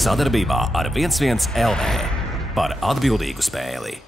Sadarbībā ar 11 LV par atbildīgu spēli.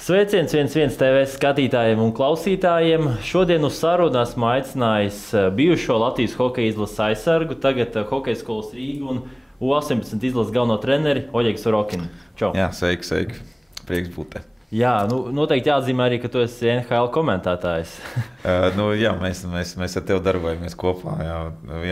Sveiciens viens viens TV skatītājiem un klausītājiem. Šodien uz sarunu esmu aicinājis eh, bijušo Latvijas hokeja izlases aizsargu, tagad eh, Hokeja skolas Rīgas un U18 izlases galveno treneri Oļegs Rokinu. Čau! Jā, sveiki, sveiki. Prieks būt te. Jā, nu, noteikti jāatzīmē arī, ka tu esi NHL komentētājs. uh, nu, jā, mēs, mēs, mēs ar tevi darbojamies kopā. Jā,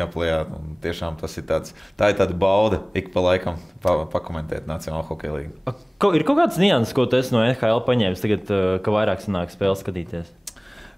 jāplējā, tiešām tas ir tāds, tā ir tāda bauda ik pa laikam pa, pakomentēt Nacionālo hokeja līniju. Ko, ir kaut kāds nianses, ko tu esi no NHL paņēmis, tagad, ka vairāk sanāk spēles skatīties?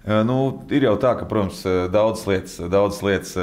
Uh, nu, ir jau tā, ka, protams, daudzas lietas, daudzas lietas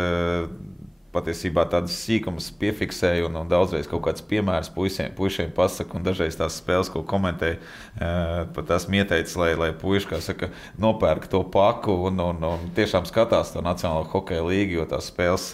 patiesībā tādas sīkumas piefiksēju, un, un daudzreiz kaut kāds piemērs puišiem, puišiem pasaka, un dažreiz tās spēles, ko komentēju, pat esmu ieteicis, lai, lai puiši, kā saka, nopērk to paku un, un, un tiešām skatās to Nacionālo hokeja līgu, jo tās spēles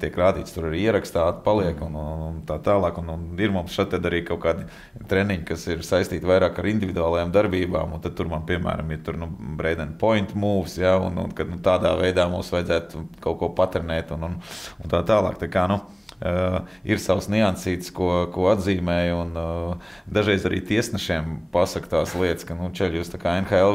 tiek rādīts, tur arī ierakstā paliek un, un, un tā tālāk. Un, un ir mums šeit arī kaut kādi treniņi, kas ir saistīti vairāk ar individuālajām darbībām, tad tur man, piemēram, ir tur, nu, Braden Point moves, ja, un, un kad nu, tādā veidā mums vajadzētu kaut ko paternēt un, un, un tā tālāk. Tā kā, nu, Uh, ir savs niansīts, ko, ko atzīmēju. Un, uh, dažreiz arī tiesnešiem pasakā tās lietas, ka, nu, čeļ, jūs tā kā NHL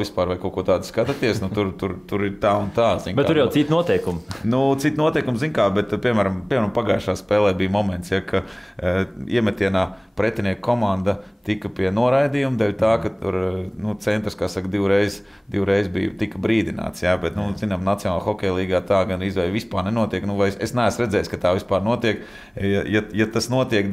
vispār vai kaut ko tādu skatāties, nu, tur, tur, tur ir tā un tā. Bet kā, tur jau ir citi noteikumi. Nu, citi noteikumi, zin kā, bet, piemēram, piemēram pagājušā spēlē bija moments, ja, ka uh, iemetienā pretinieku komanda tika pie noraidījuma, dēļ tā, ka tur nu, centrs, kā saka, divreiz, divreiz bija tika brīdināts. Jā, bet, nu, zinām, Nacionālajā hokeja līgā tā gan izvēle vispār nenotiek. Nu, es, es neesmu redzējis, ka tā vispār notiek. Ja, ja, ja tas notiek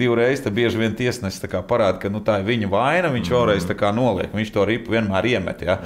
divreiz, tad bieži vien tiesnesis parāda, ka nu, tā ir viņa vaina. Viņš vēlreiz mm. noliek, viņš to ripu vienmēr iemet. Ja?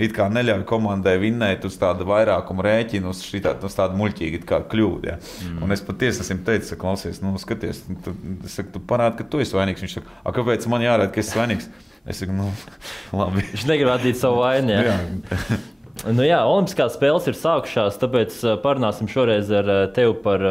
It kā neļauj komandai vinnēt uz tādu vairākumu rēķinu, uz, šitā, uz tādu muļķīgu kļūdu. Mm. Un es pat tiesnesim teicu, klausies, nu, skaties, tu, tu, tu parādi, ka tu esi vainīgs. Viņš saka, kāpēc man jārāda, ka esi vainīgs? Es saku, nu, labi. Viņš negrib atzīt savu vainu. Jā. jā. Nu jā, Olimpiskās spēles ir sākušās, tāpēc parunāsim šoreiz ar tevi par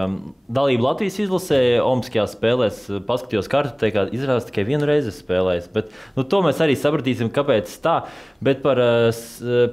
dalību Latvijas izlasē. Olimpiskajās spēlēs paskatījos kartu, kā izrādās tikai vienu reizi spēlējis. Bet, nu, to mēs arī sapratīsim, kāpēc tā. Bet par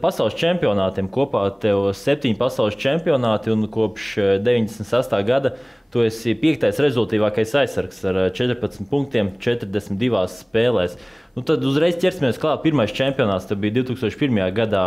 pasaules čempionātiem kopā tev septiņi pasaules čempionāti un kopš 96. gada Tu esi piektais rezultātīvākais aizsargs ar 14 punktiem 42 spēlēs. Nu, tad uzreiz ķersimies klāt. Pirmais čempionāts bija 2001. gadā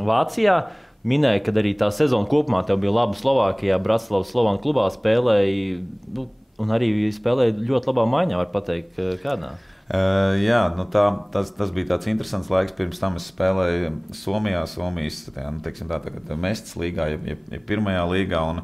Vācijā. Minēja, ka arī tā sezona kopumā bija laba Slovākijā, Bratislavas Slovānijas klubā spēlēja. Nu, un arī spēlēja ļoti labā maiņā, var teikt, kādā. Uh, jā, nu tā, tas, tas bija tāds interesants laiks. Pirms tam es spēlēju Somijā, Somijas tā, nu, teiksim, tā, Mestas līgā, ja, ja, ja pirmajā līgā. Un,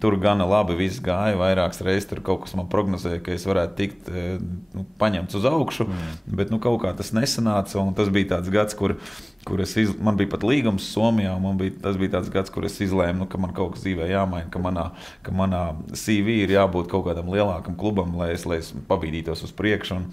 Tur gana labi viss gāja. Vairākas reizes tur kaut kas man prognozēja, ka es varētu tikt eh, nu, paņemts uz augšu, mm. bet nu, kaut kā tas nesanāca. Tas bija tāds gads, kur, kur es iz... man bija pat līgums Somijā. Bija, tas bija tāds gads, kur es izlēmu, nu, ka man kaut kas dzīvē jāmaina, ka manā, ka manā CV ir jābūt kaut kādam lielākam klubam, lai es, lai es pabīdītos uz priekšu. Un,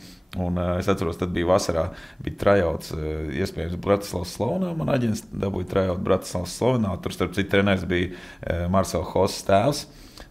un, uh, es atceros, tad bija vasarā, bija trajauts, uh, iespējams, Bratislavas Slovenā. Man aģents dabūja trajauts Bratislavas Slovenā. Tur starp citu treneris bija uh, Marcel Hoss tēvs.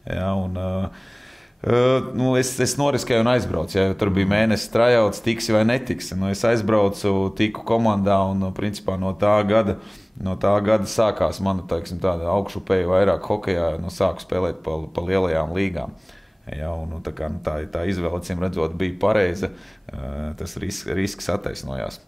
Ja, un, uh, Uh, nu, es, es noriskēju un aizbraucu. Ja, tur bija mēnesis trajauts, tiksi vai netiksi. Nu, es aizbraucu, tiku komandā un nu, principā, no tā gada. No tā gada sākās mana augšupeja, vairāk hokeja. Nu, sāku spēlēt pa, pa lielajām līgām. Ja, un, nu, tā, kā, nu, tā, tā izvēle, acīm redzot, bija pareiza. Uh, tas risks, risks attaisnojās.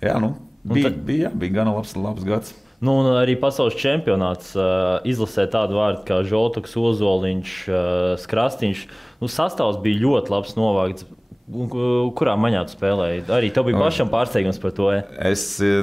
Jā, nu, bija, bija, jā, bija gana labs, labs gads. Nu, arī pasaules čempionāts uh, izlasē tādu vārdu kā Žotoks, Ozoliņš, uh, Krastīņš. Nu, sastāvs bija ļoti labs novākts. Kurā maņā tu spēlēji? Arī tev bija pašam pārsteigums par to. Ja? Es,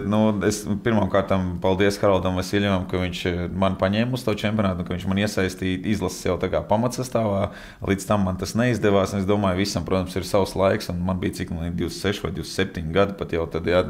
nu, es pirmkārt, paldies Haraldam Vasiljam, ka viņš man paņēma uz to čempionātu, ka viņš man iesaistīja izlases jau pamatsastāvā. Līdz tam man tas neizdevās. Es domāju, visam, protams, ir savs laiks, un man bija cik man 26 vai 27 gadi pat jau tad, ja,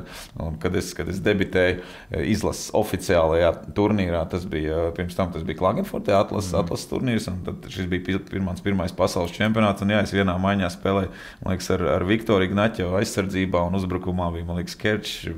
kad, es, kad es debitēju e, izlases oficiālajā turnīrā. Tas bija pirms tam, tas bija Klagenfortē atlases, mm. atlases turnīrs, un šis bija pirmais, pirmais pasaules čempionāts. Un, jā, es vienā maiņā spēlēju liekas, ar, ar Viktoriju Ignaķevu aizsardzībā un uzbrukumā bija, liekas, Kerčs,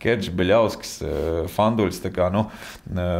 Kerčs Beļauskas, Fanduļs. Kā, nu,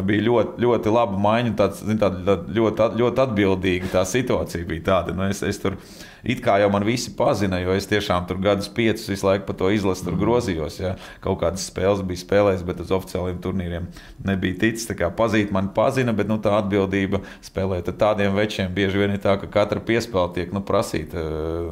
bija ļoti, ļoti laba maiņa, tāds, zin, tā, tā, ļoti, ļoti atbildīga tā situācija bija tāda. Nu, es, es tur, it kā jau man visi pazina, jo es tiešām tur gadus piecus visu laiku par to izlasu, tur grozījos. Ja. Kaut kādas spēles bija spēlējis, bet uz oficiāliem turnīriem nebija ticis. Tā kā pazīt man pazina, bet nu, tā atbildība spēlēt ar tādiem večiem bieži vien ir tā, ka katra piespēle tiek nu, prasīta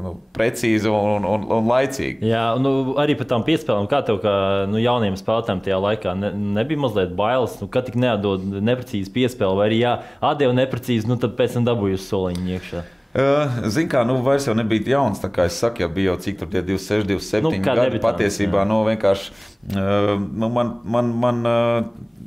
nu, precīzi un, un, un laicīgi. Jā, nu, arī par tām piespēlēm, kā tev kā nu, jauniem spēlētājiem tajā laikā ne, nebija mazliet bailes, nu, ka tik neatdod neprecīzi piespēli, vai arī jā, atdeva neprecīzi, nu tad pēc tam dabūju soliņu iekšā. Ziniet, kā nu, vairs jau nebija jauns. Es saku, jau bija jau cik tur 26, 27 nu, gadi. Patiesībā, jā. nu, vienkārši man, man, man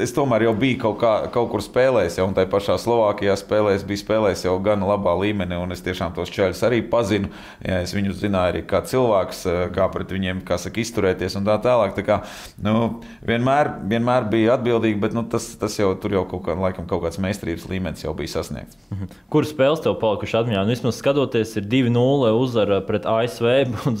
es tomēr jau biju kaut, kā, kaut kur spēlējis, jau tā pašā Slovākijā spēlējis, biju spēlējis jau gan labā līmenī, un es tiešām tos čaļus arī pazinu. Ja es viņus zināju arī kā cilvēks, eh, kā pret viņiem kā saka, izturēties un tā tālāk. Tā kā, nu, vienmēr, vienmēr bija atbildīgi, bet nu, tas, tas jau tur jau kaut, kā, laikam, kaut kāds meistarības līmenis jau bija sasniegts. Mhm. Kur spēles tev palikuši atmiņā? Nu, vismaz skatoties, ir 2-0 uzvara pret ASV un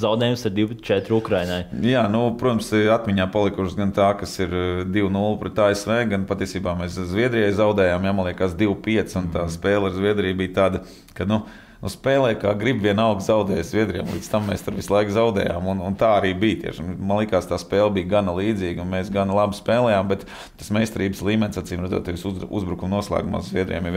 zaudējums ar 2-4 Ukrainai. Jā, nu, protams, atmiņā palikušas gan tā, kas ir 2-0 pret ASV. ASV, gan patiesībā mēs Zviedrijai zaudējām, ja man liekas, 2-5. Un tā spēle ar Zviedriju bija tāda, ka. Nu, nu, spēlē, kā grib, vienalga zaudēja Zviedrijam. Līdz tam mēs tur visu laiku zaudējām. Un, un tā arī bija. Tieši. Man liekas, tā spēle bija gana līdzīga, un mēs gana labi spēlējām. Bet tas meistarības līmenis, acīm redzot, uz, uzbrukuma noslēgumā Zviedrijam ir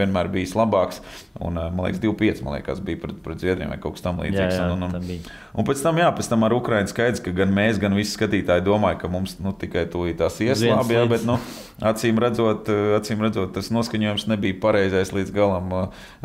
vienmēr bijis labāks. Un, man liekas, 2-5 man liekas, bija pret, pret Zviedrijiem vai kaut kas tamlīdzīgs. Un, un, un, un pēc tam, jā, pēc tam ar Ukraiņu skaidrs, ka gan mēs, gan visi skatītāji domāja, ka mums nu, tikai tās ieslābja. Bet, nu, acīm redzot, acīm redzot, tas noskaņojums nebija pareizais līdz galam.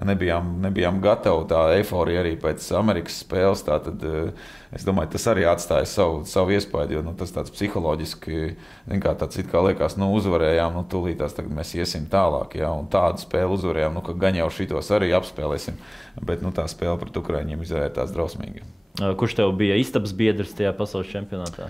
Nebijām, nebijām gatavi tā eifórija arī pēc Amerikas spēles. Tātad, eh, es domāju, tas arī atstāja savu, savu iespēju, jo nu, tas tāds psiholoģiski, kā tāds kā liekas, nu, uzvarējām, nu, tūlītās tagad mēs iesim tālāk. Un tādu spēli uzvarējām, nu, ka gan jau šitos arī apspēlēsim. Bet nu, tā spēle pret Ukraiņiem izvērtās drausmīgi. Kurš tev bija istabas biedrs tajā pasaules čempionātā?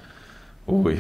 Ui.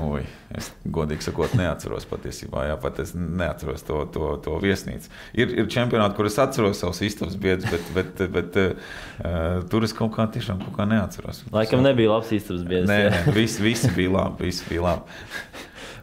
Ui, es godīgi sakot, neatceros patiesībā. Jā, pat es neatceros to, to, to viesnīcu. Ir, ir čempionāti, kur es atceros savus istabas biedrus, bet, bet, bet uh, tur es kaut kā tiešām kaut kā neatceros. Laikam nebija labs istabas biedrs. Nē, nē visi, visi bija labi. Visi bija labi.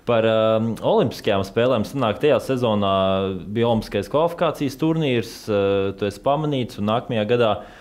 Par um, Olimpiskajām spēlēm sanāk, tajā sezonā bija Olimpiskais kvalifikācijas turnīrs, uh, tu esi pamanīts, un nākamajā gadā uh,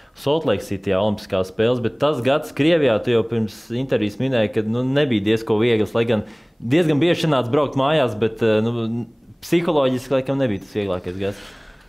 City Olimpiskās spēles, bet tas gads Krievijā, tu jau pirms intervijas minēji, ka nu, nebija diezgan viegls. Lai gan diezgan bieži nāca braukt mājās, bet eh, nu, psiholoģiski laikam nebija tas vieglākais gads.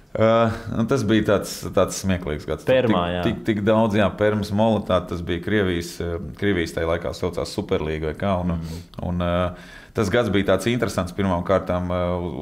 Uh, tas bija tāds, tāds smieklīgs gads. Pirmā, tik, tik, tik daudz, jā, Permas Molotā, tas bija Krievijas, eh, Krievijas tajā laikā saucās Superlīga vai kā. Un, mm. un, uh, tas gads bija tāds interesants. Pirmkārt,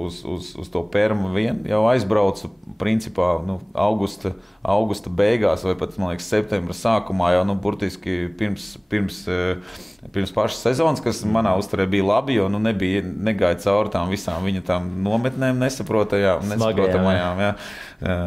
uz, uz, uz to permu vien jau aizbraucu. Principā nu, augusta, augusta beigās, vai pat liekas, septembra sākumā, jau nu, burtiski pirms, pirms, pirms pašas sezonas, kas manā uzturē bija labi, jo nu, nebija, negāja cauri tām visām viņa tām nometnēm, nesaprotamajām. Jā.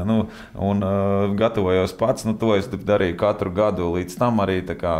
Nu, un uh, gatavojos pats, nu, to es darīju katru gadu. Līdz tam arī tā, kā,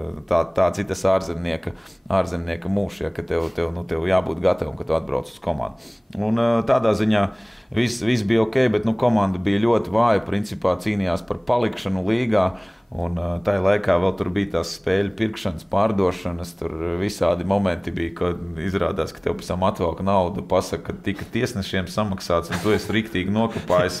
tā, tāds ir tas ārzemnieka, ārzemnieka mūžs, ja, ka tev, tev nu, tev jābūt gatavam, kad tu atbrauc uz komandu. Un, tādā ziņā viss, viss bija ok, bet nu, komanda bija ļoti vāja. Principā cīnījās par palikšanu līgā. Un tajā laikā vēl tur bija tās spēļu pirkšanas, pārdošanas, tur visādi momenti bija, kad izrādās, ka tev pēc tam atvelk naudu, pasaka, ka tika tiesnešiem samaksāts, un tu esi riktīgi nokopājis.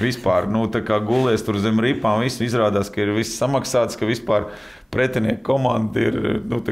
Vispār, nu, tā kā gulies tur zem ripām, viss izrādās, ka ir viss samaksāts, ka vispār pretinieku komanda ir nu,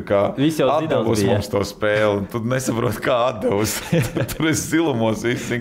atdevusi mums to spēli. Tu nesaproti, kā atdevusi. tur es zilumos viss.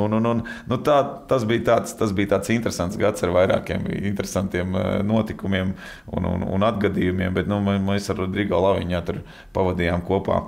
Un, un, un, nu tā, tas, bija tāds, tas bija tāds interesants gads ar vairākiem interesantiem eh, notikumiem un, un, un atgadījumiem, bet nu, mēs ar Rodrigo Laviņā tur pavadījām kopā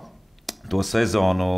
to sezonu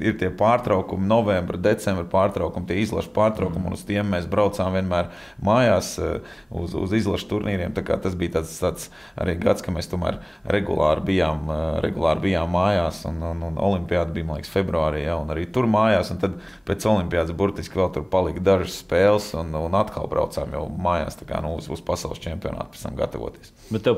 ir tie pārtraukumi, novembra, decembra pārtraukumi, tie izlaša pārtraukumi, un uz tiem mēs braucām vienmēr mājās eh, uz, uz izlaša turnīriem. Tas bija tāds, tāds arī gads, ka mēs tomēr regulāri bijām, eh, regulāri bijām mājās, un, un, un Olimpijāda bija, man liekas, februārī, ja, un arī tur mājās, un tad pēc Olimpijādas burtiski vēl tur palika dažas spēles, un, un atkal braucām jau mājās kā, nu, uz, uz pasaules čempionātu, pēc tam gatavoties. Bet tev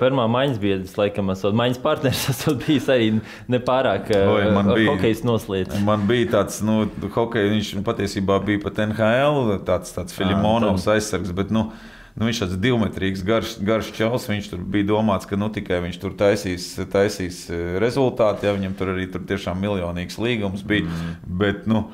pirmā maiņas biedrs, laikam, esot maiņas partneris, esot bijis arī nepārāk vairāk Oi, man bija, hokejs noslēdz. Man bija tāds, nu, hokej, viņš patiesībā bija pat NHL, tāds, tāds Filimonovs aizsargs, bet, nu, nu, viņš tāds divmetrīgs, garš, garš čels. Viņš tur bija domāts, ka nu, tikai viņš tur taisīs, taisīs rezultātu, ja viņam tur arī tur tiešām miljonīgs līgums bija. Mm. Bet, nu,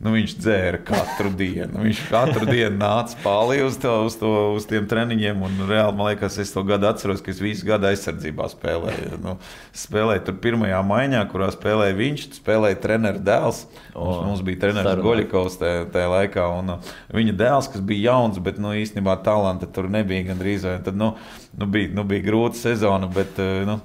Nu, viņš dzēra katru dienu. Viņš katru dienu nāca pāri uz, to, uz, to, uz tiem treniņiem. Un, reāli, man liekas, es to gadu atceros, ka es visu gadu aizsardzībā spēlēju. Nu, spēlēju tur pirmajā maiņā, kurā spēlēja viņš, spēlēja treneru dēls. Oh, mums bija treneris Goļakovs tajā, tajā laikā. Un, uh, viņa dēls, kas bija jauns, bet nu, īstenībā talanta tur nebija gandrīz. Tad nu, nu, bija, nu, bija grūta sezona, bet, uh, nu,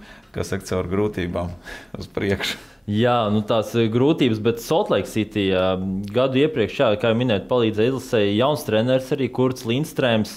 kas saka, caur grūtībām uz priekšu. Jā, nu tās grūtības, bet Saltlake City gadu iepriekš, jā, kā jau minējāt, palīdzēja izlasēji jauns treneris, arī Kurts Lindstrēms.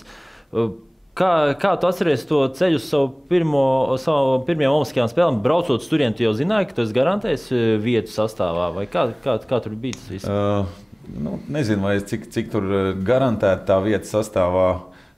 Kā, kā tu atceries to ceļu uz savu pirmo, savu pirmajām Olimpiskajām spēlēm? Braucot uz turieni, tu jau zināji, ka tu esi garantējis vietu sastāvā, vai kā, kā, kā tur bija tas viss? Uh, nu, nezinu, vai cik, cik tur garantēta tā vieta sastāvā.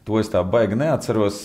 To es tā baigi neatceros.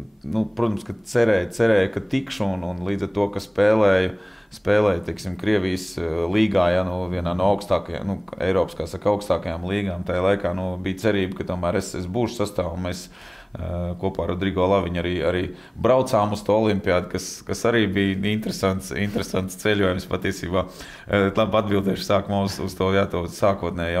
Nu, protams, ka cerēju, cerēju ka tikšu un, un līdz ar to, ka spēlēju. Uh, spēlēja teiksim, Krievijas eh, līgā, ja nu, vienā no augstākajām, nu, Eiropas saka, augstākajām līgām. Tajā laikā nu, bija cerība, ka tomēr es, es būšu sastāvā. Mēs uh, kopā ar Rodrigo Laviņu arī, arī braucām uz to olimpiādu, kas, kas arī bija interesants, interesants ceļojums patiesībā. Uh, labi atbildēšu sākumā uz, uz to, jā, to sākotnēju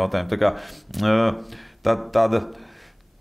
jautājumu. Tā kā, tā, tāda,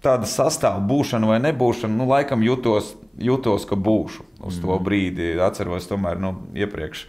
tāda sastāvā būšana vai nebūšana, nu, laikam jutos, jutos ka būšu uz to mm. brīdi. Atceros tomēr nu, iepriekš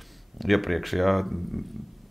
iepriekš. Jā,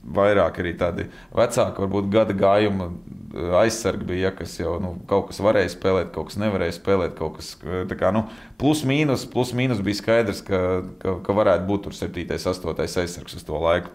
vairāk arī tādi vecāki, varbūt gada gājuma eh, aizsargi bija, ja, kas jau nu, kaut kas varēja spēlēt, kaut kas nevarēja spēlēt. Kas, kā, nu, plus, mīnus, plus mīnus bija skaidrs, ka, ka, ka varētu būt 7, 8 aizsargs uz to laiku.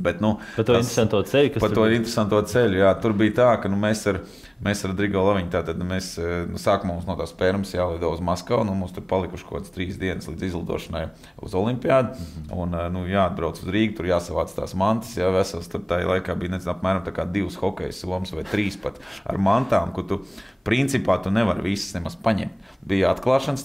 Bet, nu, par to tas, interesanto ceļu, kas par to interesanto ceļu, jā, tur bija tā, ka nu, mēs ar viņu Mēs ar Drigo Laviņu tātad mēs eh, nu, sākumā mums no tās pērmas jālido uz Maskavu. Nu, mums tur palikuši kaut kādas trīs dienas līdz izlidošanai uz Olimpiādu. Mm -hmm. Un eh, nu, jāatbrauc uz Rīgu, tur jāsavāc tās mantas. Jā, vesels, tur tajā laikā bija nezinu, apmēram divas hokeja somas vai trīs pat ar mantām, ko tu Principā tu nevari visas nemaz paņemt. Bija atklāšanas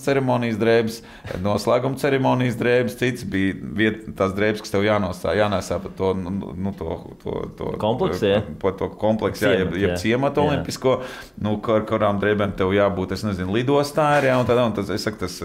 ceremonijas drēbes, noslēguma ceremonijas drēbes, cits bija viet, tās drēbes, kas tev jānosā, jānesā pa to, nu, nu to, to, to kompleksu, ja? pa to kompleksu, jā, jeb, jeb ciematu olimpisko, nu, ar kurām drēbēm tev jābūt, es nezinu, lidostā ir, jā, un tad, un tas, es saku, tas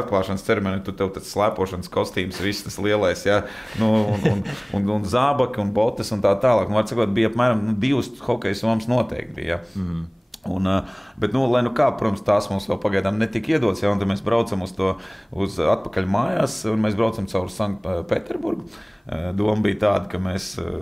atklāšanas ceremonija, tu tev tas slēpošanas kostīms, viss tas lielais, jā, nu, un, un, un, un zābaki un botas un tā tālāk. Nu, var sakot, bija apmēram nu, divas hokejas mums noteikti bija, jā. Mm. Un, eh, bet, nu, lai nu kā, protams, tās mums vēl pagaidām netika iedotas. Ja, mēs braucam uz to uz atpakaļ mājās, un mēs braucam caur Sanktpēterburgu. Eh, doma bija tāda, ka mēs eh,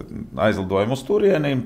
aizlidojam uz turieni.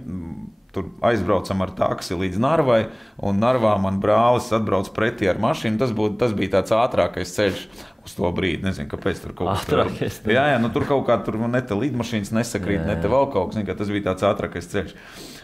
Tur aizbraucam ar taksi līdz Narvai, un Narvā man brālis atbrauc pretī ar mašīnu. Tas, būtu, tas bija tāds ātrākais ceļš uz to brīdi. Nezinu, kāpēc tur kaut kas tāds - jā, jā, nu, tur kaut kā tur ne te lidmašīnas nesakrīt, jā, jā. ne te vēl kaut kas. Tas bija tāds ātrākais ceļš.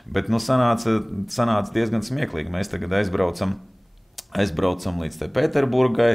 Bet nu, sanāca, sanāca diezgan smieklīgi. Mēs tagad aizbraucam, aizbraucam līdz Pēterburgai.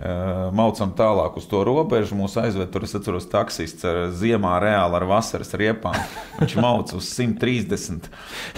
Uh, maucam tālāk uz to robežu. Mūsu aizved tur, es atceros, taksists ar ziemā reāli ar vasaras riepām. Viņš mauc uz 130.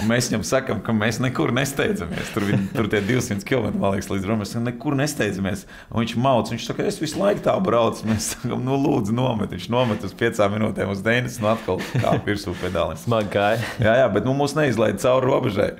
Mēs viņam sakām, ka mēs nekur nesteidzamies. Tur, tur tie 200 km liekas, līdz. Mēs nekur nesteidzamies. Un viņš mauc. Viņš saka, es visu laiku tā braucu. Mēs sakām, nu, lūdzu, nomet. Viņš nomet uz 5 minūtēm uz 90 un atkal kā virsū pedālim. Smagi. Jā, jā, bet nu, mūs neizlaid cauri robežai.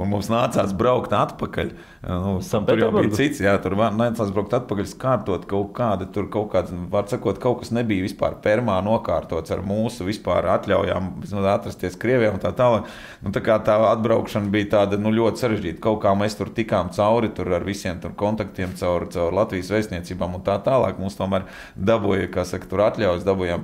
Un mums nācās braukt atpakaļ. Nu, tur jau bija cits, jā, tur nācās braukt atpakaļ, skārtot kaut kādu, tur kaut kāds, var sakot, kaut kas nebija vispār permā nokārtots ar mūsu vispār atļaujām atrasties Krievijā un tā tālāk. Nu, tā kā tā atbraukšana bija tāda nu, ļoti sarežģīta. Kaut kā mēs tur tikām cauri tur ar visiem tur kontaktiem, caur, caur Latvijas vēstniecībām un tā tālāk. Mums tomēr dabūja, kā saka, tur atļaujas, dabūja,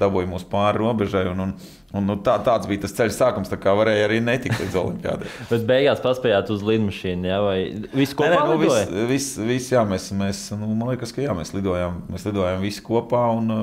dabūja mūs pāri robežai. Un, un, Un, nu, tā, tāds bija tas ceļš sākums, tā kā varēja arī netikt līdz olimpiādai. Bet beigās paspējāt uz lidmašīnu, jā, vai viss kopā? Nē, nē, nu, viss, viss, viss, jā, mēs, mēs nu, man liekas, ka jā, mēs lidojām, mēs lidojām visi kopā. Un,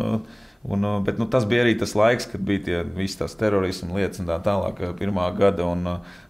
un, bet nu, tas bija arī tas laiks, kad bija tie visi tās terorismu lietas un tā tālāk, pirmā gada. Un,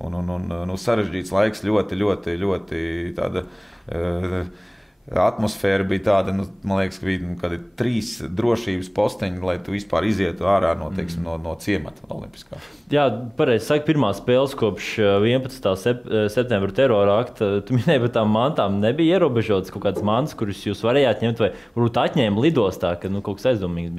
un, un, un nu, sarežģīts laiks, ļoti, ļoti, ļoti tāda. Uh, Atmosfēra bija tāda, nu, man liekas, ka bija nu, trīs drošības posteņi, lai tu vispār izietu ārā no, teiksim, mm. no, no ciemata Olimpiskā. Jā, pareizi sakot, pirmā spēles kopš 11. Sep septembra terora akta. Tu minēji par tām mantām, nebija ierobežotas kaut kādas mantas, kuras jūs varējāt ņemt, vai varbūt atņēma lidostā, kad nu, kaut kas aizdomīgs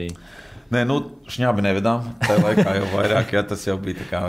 bija. Nē, nu, šņābi nevedām. Tā laikā jau vairāk, ja tas jau bija kā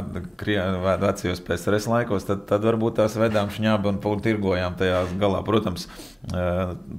vecajos PSRS laikos, tad, tad varbūt tās vedām šņābi un tirgojām tajā galā. Protams,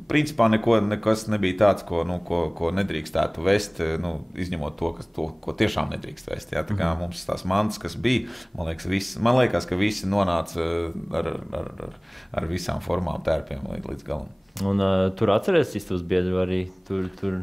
principā neko, nekas nebija tāds, ko, nu, ko, ko nedrīkstētu vest, nu, izņemot to, kas, to, ko tiešām nedrīkst vest. Jā, tā kā mm. mums tās mantas, kas bija, man liekas, visi, man liekas ka visi nonāca ar, ar, ar, ar visām formām tērpiem līdz, līdz galam. Un, uh, tur atcerēties, istabas biedri arī tur. tur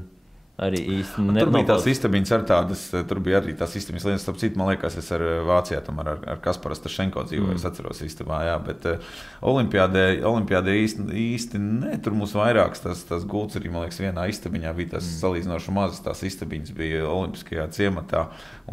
Arī īsti nemanāts. Tur bija tās istabiņas ar tādas, tur bija arī tās istabiņas lietas, starp citu, man liekas, es ar Vācijā tomēr ar, ar Kasparu Stašenko dzīvoju, mm. es atceros istabā, jā, bet uh, olimpiādē, olimpiādē īsti, īsti ne, tur mums vairākas tas, tas gults arī, man liekas, vienā istabiņā bija tas mm. salīdzinoši mazas tās istabiņas bija Olimpiskajā ciematā,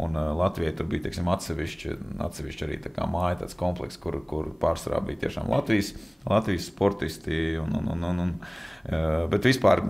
un Latvijai tur bija, teiksim, atsevišķi, atsevišķi arī tā kā māja, tāds kompleks, kur, kur pārsvarā bija tiešām Latvijas, Latvijas sportisti un, un, un, un, un bet vispār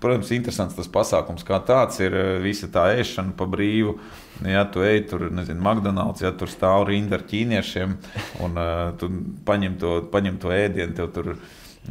Protams, interesants tas pasākums kā tāds ir eh, visa tā ēšana pa brīvu. Ja tu ej tur, nezinu, McDonald's, ja tur stāv rinda ar ķīniešiem un uh, tu paņem to, paņem to ēdienu, tev tur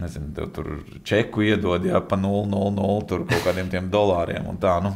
nezinu, tev tur čeku iedod, ja pa 0,00 tur kaut kādiem tiem dolāriem un tā. Nu.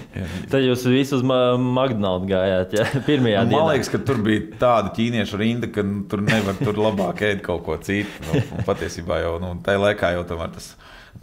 Tad jūs visi uz McDonald's gājāt, ja pirmajā nu, dienā. Man liekas, ka tur bija tāda ķīniešu rinda, ka nu, tur nevar tur labāk ēst kaut ko citu. Nu, patiesībā jau nu, tajā laikā jau tas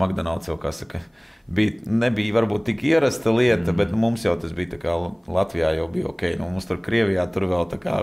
McDonald's jau, saka, bija, nebija varbūt tik ierasta lieta, mm. bet nu, mums jau tas bija tā kā Latvijā jau bija ok. Nu, mums tur Krievijā tur vēl tā kā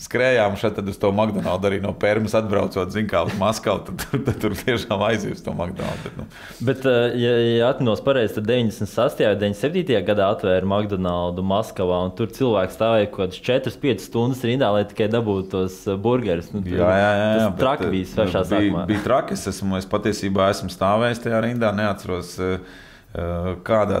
skrējām šeit uz to McDonald's arī no Pērmas atbraucot, zin kā uz Maskavu, tad, tad, tad tur tiešām aizies uz to McDonald's. Bet, nu. bet eh, ja, ja atminos pareizi, tad 98. un 97. gadā atvēra McDonald's Maskavā, un tur cilvēks stāvēja kaut kādas 4-5 stundas rindā, lai tikai dabūtu tos eh, burgerus. Nu, jā, jā, jā, jā. Tas traki bija svešā nu, bija, sākumā. Bija traki, es, esmu, es patiesībā esmu stāvējis tajā rindā, neatceros. Uh, Kādā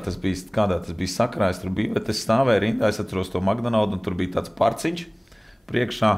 tas bija, kādā tas bija sakrā, es tur biju, bet es stāvēju rindā, es atceros to McDonald's, un tur bija tāds parciņš priekšā.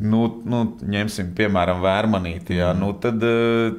Nu, nu, ņemsim, piemēram, vērmanīti. Jā, mm. nu, tad,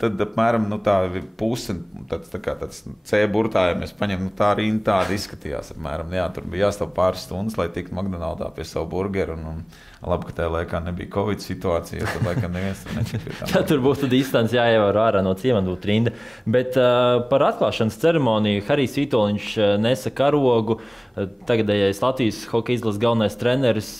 tad apmēram nu, tā puse, tāds, tā kā tāds C burtā, ja mēs paņemam, nu, tā arī tāda izskatījās. Apmēram, jā, tur bija jāstāv pāris stundas, lai tiktu McDonald's pie savu burgeru. Un, un, Labi, ka tajā laikā nebija Covid situācija. Tad, laikam, neviens tur nečakīja. Tad tur būtu distance jāievēro ārā no ciemata, būtu rinda. Bet uh, par atklāšanas ceremoniju Harijs Vitoļņš uh, nesa karogu. Uh, tagadējais Latvijas hokeja izlases galvenais treneris.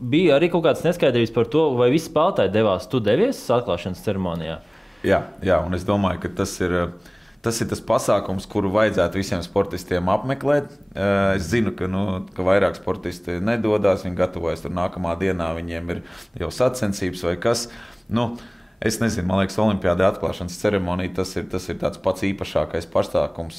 Bija arī kaut kāds neskaidrības par to, vai visi spēlētāji devās. Tu devies atklāšanas ceremonijā? Jā, jā, un es domāju, ka tas ir. Uh, Tas ir tas pasākums, kuru vajadzētu visiem sportistiem apmeklēt. Es zinu, ka, nu, ka vairāk sportisti nedodas, viņi gatavojas tur nākamā dienā, viņiem ir jau sacensības vai kas. Nu, Es nezinu, man liekas, Olimpijāda atklāšanas ceremonija tas ir, tas ir tāds pats īpašākais pasākums.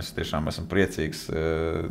Es tiešām esmu priecīgs, eh,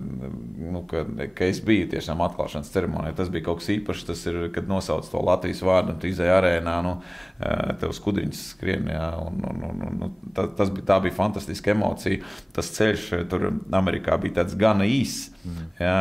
nu, ka, ka es biju tiešām atklāšanas ceremonijā. Tas bija kaut kas īpašs. Tas ir, kad nosauc to Latvijas vārdu un tu izēji arēnā, nu, eh, tev skudriņš skrien. Jā, un, un, un, un, tā, tas bija, tā bija fantastiska emocija. Tas ceļš tur Amerikā bija tāds gana īss. Mm. Jā,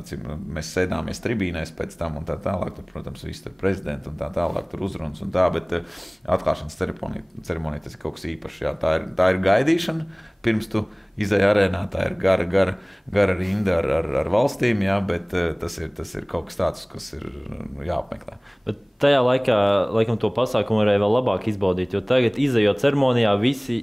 acīm, mēs sēdāmies tribīnēs pēc tam, un tā tālāk. Tur, protams, viss tur prezidents un tā tālāk, tur uzrunas un tā. Bet uh, atklāšanas ceremonija, ceremonija tas ir kaut kas īpašs. Jā, tā, ir, tā ir gaidīšana. Pirms tu izēji arēnā, tā ir gara, gara, gara rinda ar, ar, ar valstīm, jā, bet uh, tas, ir, tas ir kaut kas tāds, kas ir nu, jāapmeklē. Bet tajā laikā, laikam, to pasākumu varēja vēl labāk izbaudīt. Jo tagad, izējot ceremonijā, visi,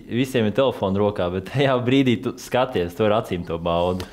visiem ir telefona rokā, bet tajā brīdī tu skaties, to ar acīm to baudi.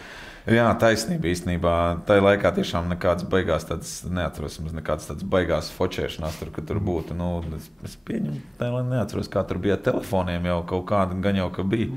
Jā, taisnība īstenībā. Tā laikā tiešām nekādas beigās, tādas, neatceros, nekādas tādas beigās focēšanās, tur, tur būtu. Nu, es, es pieņemu, tā neatceros, kā tur bija telefoniem jau kaut kāda, gan jau ka bija.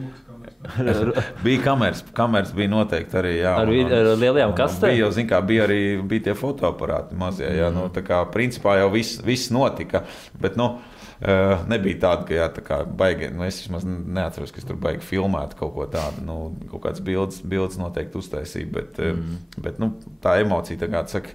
bija kameras, kameras bija noteikti arī. Jā, ar, un, ar lielajām kastēm? Bija, jau, kā, bija arī bija tie fotoaparāti mazie. Jā, mm. nu, tā kā principā jau viss, viss notika. Bet, nu, Uh, nebija tāda, ka, jā, tā kā baigi, nu, es vismaz neatceros, ka es tur baigi filmētu kaut ko tādu. Nu, kaut kādas bildes, bildes noteikti uztaisīju, bet, mm. bet nu, tā emocija, tā kā saka,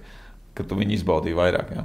ka tu viņu izbaudīji vairāk. Jā.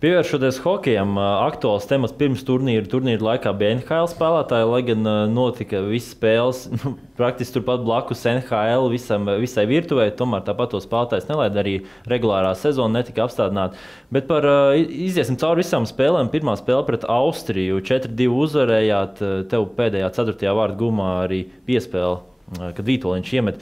Pievēršoties hokejam, aktuāls temats pirms turnīra. Turnīra laikā bija NHL spēlētāji, lai gan notika visas spēles nu, praktiski turpat blakus NHL visam, visai virtuvē. Tomēr tāpat to spēlētājs nelaida arī regulārā sezona netika apstādināta. Bet par iziesim cauri visām spēlēm. Pirmā spēle pret Austriju 4-2 uzvarējāt. Tev pēdējā 4. vārdu gumā arī piespēle, kad Vitoļņš iemet.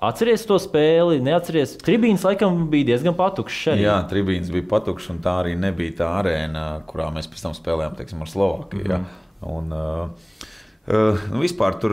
Atcerieties to spēli, neatcerieties. Tribīns laikam bija diezgan patukšs. Jā, tribīns bija patukšs, un tā arī nebija tā arēna, kurā mēs pēc tam spēlējām teiksim, ar Slovākiju. Mm -hmm. Un, uh, Uh, nu, vispār tur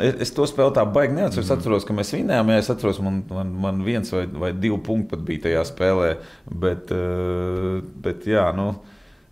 es, es to spēlēju tā baigi neatceros. Es atceros, ka mēs vinējām, ja es atceros, man, man, man viens vai, vai divi punkti pat bija tajā spēlē. Bet, uh, bet jā, nu.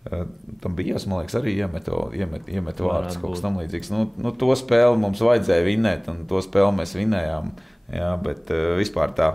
Uh, tam bija jāsaka, liekas, arī iemetu, iemet, iemetu vārdus kaut kas tamlīdzīgs. Nu, nu, to spēli mums vajadzēja vinēt, un to spēli mēs vinējām. Jā, bet uh, vispār tā,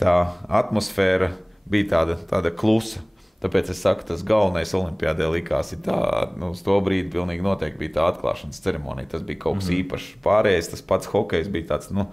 tā atmosfēra bija tāda, tāda klusa. Tāpēc es saku, tas galvenais olimpiādē likās, tā, nu, uz to brīdi pilnīgi noteikti bija tā atklāšanas ceremonija. Tas bija kaut kas mm -hmm. īpašs. Pārējais tas pats hokejs bija tāds. Nu,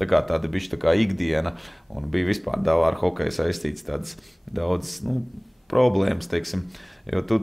Tā kā tāda bija tā kā ikdiena, un bija vispār daudz ar hokeju saistīts tādas daudz nu, problēmas. Teiksim. Jo tu,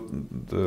tu,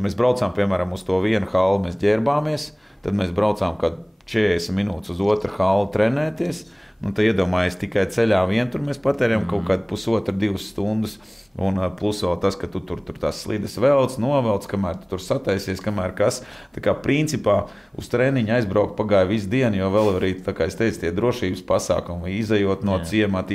mēs braucām, piemēram, uz to vienu halu, mēs ģērbāmies, tad mēs braucām kaut 40 minūtes uz otru halu trenēties. Nu, tad iedomājieties, tikai ceļā vien tur mēs patērējām mm. kaut kādu pusotru, divas stundas. Un plus vēl tas, ka tu tur, tur tās slīdes velc, novelc, kamēr tu tur sataisies, kamēr kas. Tā kā principā uz treniņu aizbraukt pagāja visu dienu, jo vēl arī, kā es teicu, tie drošības pasākumi, izējot no Jā. ciemata,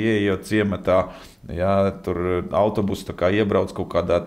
ieejot ciematā. Jā, tur autobusu iebrauc kaut kādā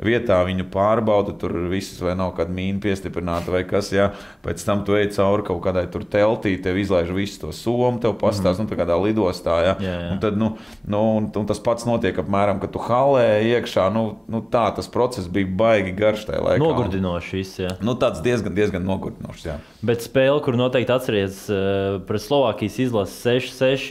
vietā, viņu pārbauda, tur viss vai nav kāda mīna piestiprināta vai kas. Jā. Pēc tam tu ej cauri kaut kādai teltī, tev izlaiž visu to somu, tev pastāsta, mm -hmm. nu, kādā lidostā. Jā. Jā, jā. Un tad, nu, nu, un, un tas pats notiek apmēram, kad tu halē iekšā. Nu, nu, tā tas process bija baigi garš tajā laikā. Nogurdinošs. Nu, tāds diezgan, diezgan nogurdinošs. Jā. Bet spēle, kur noteikti atceries uh, pret Slovākijas izlasi 6-6,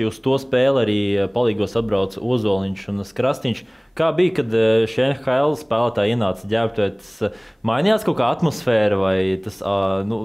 uz to spēli arī palīgos atbrauc Ozoliņš. Un Krastīņš. Kā bija, kad eh, šie NHL spēlētāji ienāca ģērbtuvē? Tas eh, mainījās kaut kā atmosfēra vai tas, nu,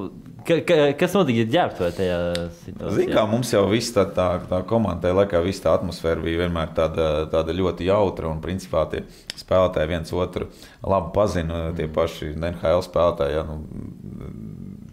ka, ka, kas notika ģērbtuvē tajā situācijā? Ziniet, kā mums jau viss tā, tā, tā komanda, tajā laikā viss tā atmosfēra bija vienmēr tāda, tāda ļoti jautra un principā tie spēlētāji viens otru labi pazina. Tie paši NHL spēlētāji. Ja, nu,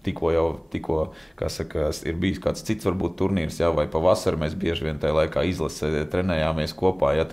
tikko jau tikko, saka, ir bijis kāds cits, varbūt turnīrs, jā, vai pavasarī mēs bieži vien tajā laikā izlasē trenējāmies kopā. Jā,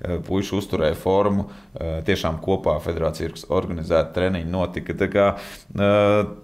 e, Puisši uzturēja formu, e, tiešām kopā federācija ir organizēta treniņa notika. Kā, e,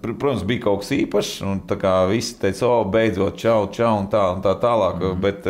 protams, bija kaut kas īpašs, un visi teica, o, beidzot, čau, čau, un tā, un tā tālāk. Mm -hmm. Bet,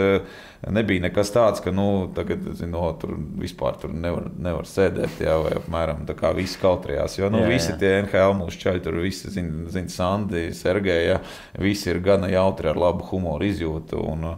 nebija nekas tāds, ka nu, tagad, zinu, tur vispār tur nevar, nevar sēdēt, jā, vai apmēram tā kā visi kautrējās. Jo nu, jā, visi jā. tie NHL mūsu čaļi, tur visi zina, zin, Sandi, Sergeja, visi ir gana jautri ar labu humoru izjūtu, un,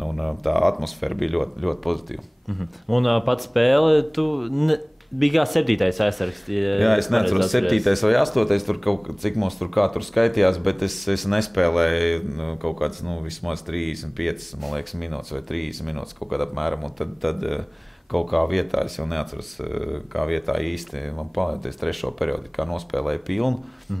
un tā atmosfēra bija ļoti, ļoti pozitīva. Mhm. Un pats spēle, tu ne, bija kā septītais aizsargs. Ja Jā, es nezinu, septītais vai astotais, tur kaut cik mums tur kā tur skaitījās, bet es, es nespēlēju nu, kaut kādas, nu, vismaz 35, man liekas, minūtes vai 30 minūtes kaut kādā apmēram. Tad, tad eh, kaut kā vietā, es jau neatceros, eh, kā vietā īsti man palieties trešo periodu, kā nospēlēju pilnu. Mm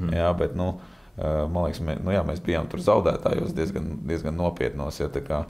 -hmm. Jā, bet, nu, eh, Man liekas, mē, nu jā, mēs bijām tur zaudētājos diezgan, diezgan nopietnos. Ja, kā,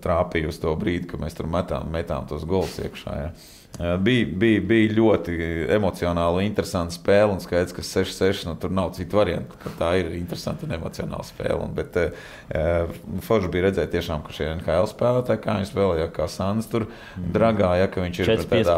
trāpīja uz to brīdi, kad mēs tur metām, metām tos golus iekšā. Ja. Bija, bija, bija ļoti emocionāli, interesanti spēle. Un skaidrs, ka 6-6 nu, tur nav citu variantu. Tā ir interesanta un emocionāla spēle. Un, bet uh, Forši bija redzēt, tiešām, ka šie NHL spēlētāji, kā viņi spēlēja, kā Sandrs tur mm. dragā, ja, ka viņš ir tādā,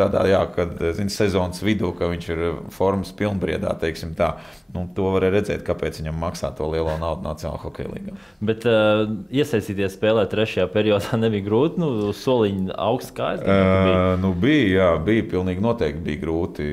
tādā jā, kad, zin, sezonas vidū, ka viņš ir formas pilnbriedā, teiksim tā. Nu, to var redzēt, kāpēc viņam maksā to lielo naudu Nacionālajā hokeja līgā. Bet uh, iesaistīties spēlē trešajā periodā nebija grūti. Nu, soliņa augsts kājas. Uh, nu, bija, jā, bija pilnīgi noteikti bija grūti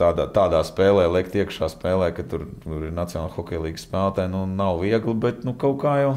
tādā, tādā spēlē, lekt iekšā spēlē, ka tur, tur ir Nacionāla hokeja līnijas spēlētāji. Nu, nav viegli, bet nu, kaut kā jau.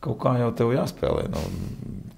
Kaut kā jau tev jāspēlē. Nu,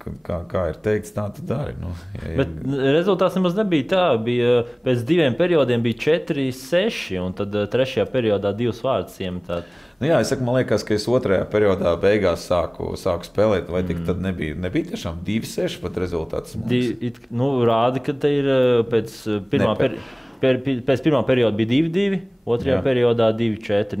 kā, kā ir teikts, tā tu dari. Nu, ja, Bet rezultāts nemaz nebija tā. Bija, pēc diviem periodiem bija 4, 6, un tad trešajā periodā divas vārdas iemetāt. Nu, jā, es saku, man liekas, ka es otrajā periodā beigās sāku, sāku spēlēt, vai mm. tad nebija, nebija tiešām 2-6 pat rezultāts. Di, it, nu, rāda, ka te ir pēc pirmā perioda. Per, pēc pirmā perioda bija 2-2, otrajā jā. periodā 2-4.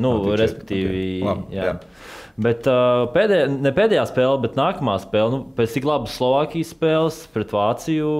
Nu, no, respektīvi, okay. Labi, jā. Jā. Bet uh, pēdējā, ne pēdējā spēle, bet nākamā spēle, nu, pēc tik labas Slovākijas spēles pret Vāciju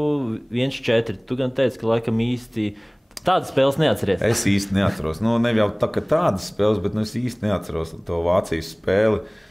1-4. Tu gan teici, ka laikam īsti Tādas spēles neatceries. Es īsti neatceros. Nu, ne jau tā, tādas spēles, bet nu, es īsti neatceros to Vācijas spēli. Uh,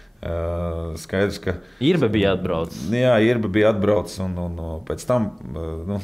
skaidrs, ka. Irba bija atbraucis. Jā, Irba bija atbraucis. Un, un, un pēc tam, uh, nu,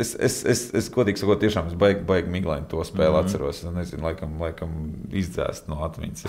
es, es, es, es godīgi sakot, tiešām es baigi, baigi miglaini to spēli mm -hmm. atceros. Es nezinu, laikam, laikam izdzēst no atmiņas.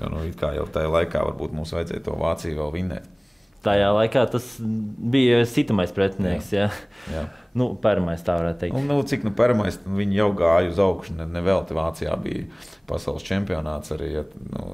Jo, nu, kā jau tajā laikā varbūt mums vajadzēja to Vāciju vēl vinēt. tajā laikā tas bija sitamais pretinieks. Jā. Jā. Jā. Nu, Pērmais tā varētu teikt. Un, nu, cik nu pērmais, nu, viņi jau gāja uz augšu. Ne, ne vēl te Vācijā bija pasaules čempionāts arī ja, nu,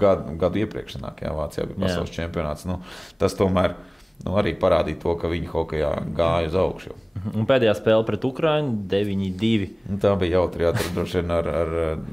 gadu, gadu iepriekš. Jā, Vācijā bija pasaules jā. čempionāts. Nu, tas tomēr ir nu, arī parādīja to, ka viņi hokeja gāja uz augšu. Un pēdējā spēle pret Ukraiņu 9-2. Nu, tā bija jautri. Jā, tur droši vien ar, ar,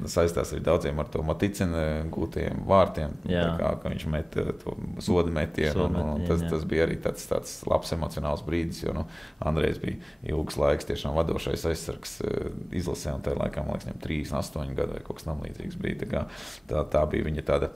saistās arī daudziem ar to Maticina gūtajiem vārtiem. Kā, viņš met eh, to sodu metienu. Un, un tas, tas bija arī tāds, tāds labs emocionāls brīdis, jo nu, Andrejs bija ilgs laiks tiešām vadošais aizsargs eh, izlasē. Un tajā laikā, man liekas, viņam 38 gadi vai kaut kas tamlīdzīgs bija. Tā, kā, tā, tā bija viņa tāda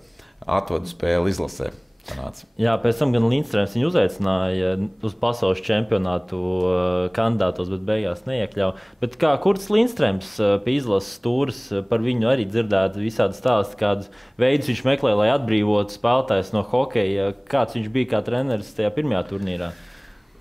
atvadu spēle izlasē. Sanāca. Jā, pēc tam gan Lindstrēms viņu uzaicināja uz pasaules čempionātu kandidātos, bet beigās neiekļāva. Bet kā Kurts Lindstrēms uh, pie izlases stūres, par viņu arī dzirdēt visādi stāsti, kādus veidus viņš meklē, lai atbrīvotu spēlētājus no hokeja. Kāds viņš bija kā treneris tajā pirmajā turnīrā?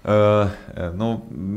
Uh, nu,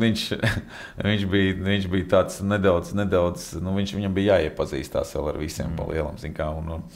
viņš, viņš, bija, viņš bija tāds nedaudz, nedaudz nu, viņš, viņam bija jāiepazīstās ar visiem mm. pa lielam. Kā, un, un,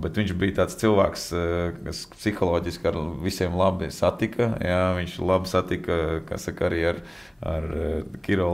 bet viņš bija tāds cilvēks, kas psiholoģiski ar visiem labi satika. Jā, viņš labi satika saka, arī ar, ar Kiro,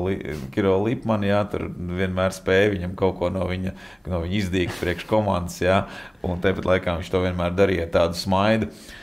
Kiro Lipmanu. Tur vienmēr spēja viņam kaut ko no viņa, no viņa izdīgt priekš komandas. Jā, un tāpat laikā viņš to vienmēr darīja tādu smaidu. Uh,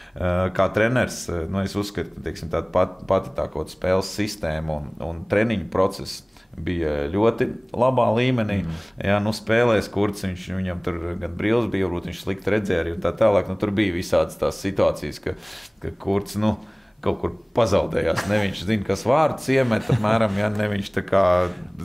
kā treneris, eh, nu, es uzskatu, ka teiksim, tā pat, pati tā kaut kāda spēles sistēma un, un treniņu process bija ļoti labā līmenī. Mm. Jā, nu, spēlēs, kurš viņš, viņam tur gan brīvs bija, varbūt viņš slikti redzēja arī tā tālāk. Nu, tur bija visādas tās situācijas, ka, ka kurš. Nu, Kaut kur pazaudējās. Ne viņš zina, kas vārds iemet, apmēram, ja ne viņš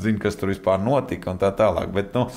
zina, kas tur vispār notika un tā tālāk. Bet, nu,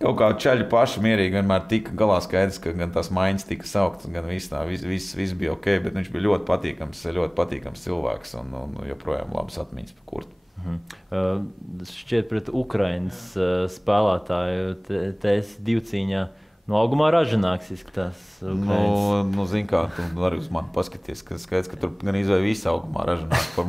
Kaut kā čaļi paši mierīgi vienmēr tika galā skaidrs, ka gan tās maiņas tika sauktas, gan viss, tā, viss, viss, viss bija ok, bet viņš bija ļoti patīkams, ļoti patīkams cilvēks un, un joprojām labas atmiņas par kurtu. Mhm. Uh, šķiet, pret Ukraiņas uh, spēlētāju TS divcīņā. No augumā ražanāks izskatās. Ukrainas. Nu, nu zini, kā tu vari uz mani paskatīties, ka skaidrs, ka tur gan izvēle visa augumā ražanāk par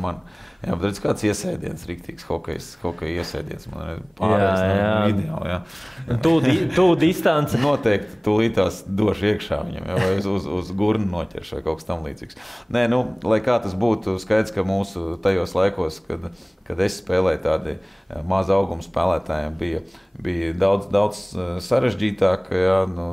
mani. Jā, bet redz, kāds iesēdiens, rīktīgs hokejs, hokeja iesēdiens. Man ir pārējais, jā, jā. Ideāli. Jā. Tu, tu distance. Noteikti tūlītās došu iekšā viņam, jā, vai uz, uz, uz gurnu noķeršu vai kaut kas tam līdzīgs. Nē, nu, lai kā tas būtu, skaidrs, ka mūsu tajos laikos, kad, kad es spēlēju tādi eh, maza auguma spēlētājiem, bija, bija daudz, daudz eh, sarežģītāk, jā, nu,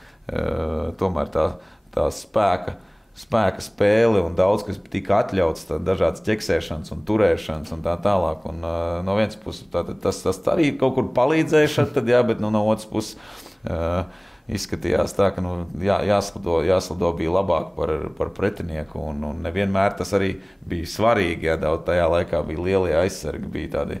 eh, tomēr tā, tā spēka spēka spēle un daudz kas tika atļauts, dažādas ķeksēšanas un turēšanas un tā tālāk. Un, uh, no vienas puses tā, tas, tas arī kaut kur palīdzēja, šat, tad, jā, bet nu, no otras puses. Uh, Izskatījās tā, ka nu, jā, jāslido, jāslido bija labāk par, par pretinieku. Un, un nevienmēr tas arī bija svarīgi. Jā, daudz tajā laikā bija lielie aizsargi, bija tādi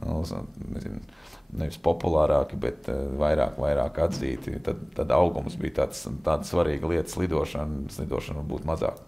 nu, nezinu, nevis populārāki, bet uh, vairāk, vairāk atzīti. Tad, tad augums bija tāds, tāda svarīga lieta, slidošana, slidošana būtu mazāk.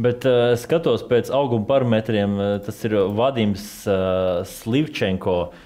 Bet uh, skatos pēc auguma parametriem, uh, tas ir Vadims uh, Slivčenko. Uh,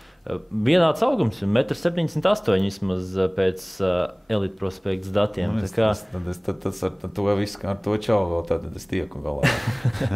Vienāds augums, 1,78 m vismaz pēc uh, elites prospekta datiem. Nu, es, kā... tas, tad es, tad, tas ar to visu ar to čauvu vēl tad es tieku galā.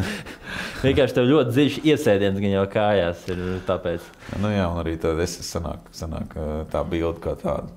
Vienkārši tev ļoti dziļš iesēdiens gan jau kājās. Ir, tāpēc. nu, jā, un arī tad es sanāk, sanāk tā bilde kā tāda.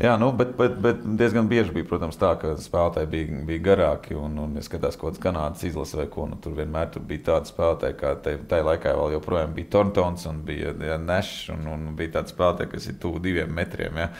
Jā, nu, bet, bet, bet diezgan bieži bija protams, tā, ka spēlētāji bija, bija garāki. Un, un es skatos, ko tas Kanādas izlase vai ko. Nu, tur vienmēr tur bija tādi spēlētāji, kā te, tajā laikā vēl joprojām bija Torntons un bija ja, Nešs. Un, un bija tādi spēlētāji, kas ir tuvu diviem metriem. Ja,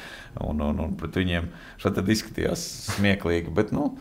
un, un, un pret viņiem šādi izskatījās smieklīgi. Bet, nu,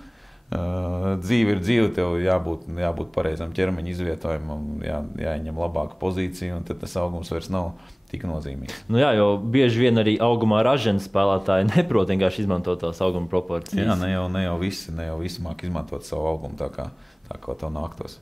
Uh, dzīve ir dzīve, tev jābūt, jābūt pareizam ķermeņa izvietojumam, jā, jāņem labāka pozīcija, un tad tas augums vairs nav tik nozīmīgs. Nu jā, jo bieži vien arī augumā ražas spēlētāji neprot vienkārši izmantot tās auguma proporcijas. Jā, ne jau, ne jau visi, ne jau visi māk izmantot savu augumu tā kā, tā kā tev nāktos.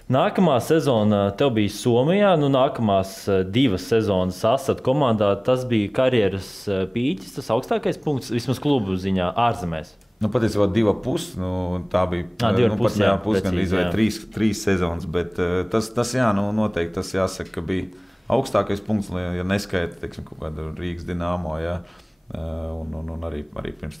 Nākamā sezona tev bija Somijā, nu, nākamās eh, divas sezonas Asad komandā. Tas bija karjeras eh, pīķis, tas augstākais punkts vismaz klubu ziņā ārzemēs. Nu, patiesībā divi pusi. Nu, tā bija līnija. Nu, pat, jā, pusi, gan izvēlēt trīs, trīs sezonas. Bet uh, tas, tas jā, nu, noteikti tas jāsaka, ka bija augstākais punkts, ja neskaita teiksim, kaut kādu Rīgas dīnāmo. Ja. Un, un, un arī, arī pirms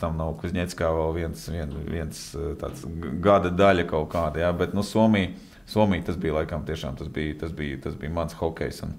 tam nav Kuzņeckā vēl viens, viens, viens tāds gada daļa kaut kāda. Ja. Bet nu, Somija, Somija tas bija laikam tiešām tas bija, tas bija, tas bija mans hokejs. Un,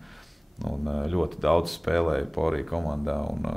un ļoti daudz spēlēju Porija komandā. Un,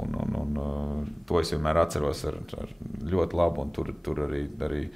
un, un, un, to es vienmēr atceros ar, ar ļoti labi. Tur, tur arī, arī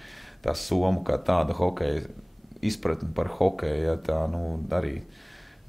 tā soma, kā tāda hokeja izpratne par hokeju, ja, tā nu, arī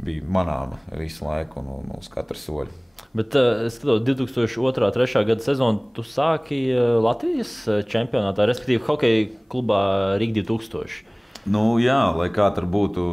bija manāma visu laiku un, un uz katra soļa. Bet uh, es skatos, 2002. un 2003. gada sezonu tu sāki uh, Latvijas čempionātā, respektīvi, hokeja klubā Rīgā 2000. Nu, jā, lai kā tur būtu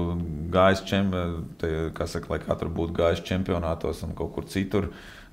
gājis, čem, te, saka, lai kā tur būtu gājis čempionātos un kaut kur citur,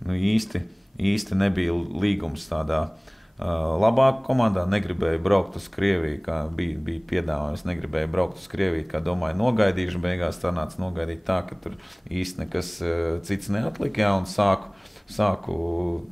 nu, īsti, īsti nebija līgums tādā uh, labākā komandā. Negribēju braukt uz Krieviju, kā bija, bija piedāvājums. Negribēju braukt uz Krieviju, kā domāju, nogaidīšu. Beigās tā nāca nogaidīt tā, ka tur īsti nekas uh, cits neatlika. Jā, un sāku sāku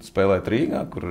spēlēt Rīgā, kur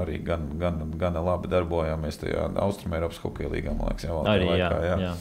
arī gan, gan, gan labi darbojāmies tajā Austrumēropas hokeja līgā. Liekas, jā, arī, laikā, jā, jā.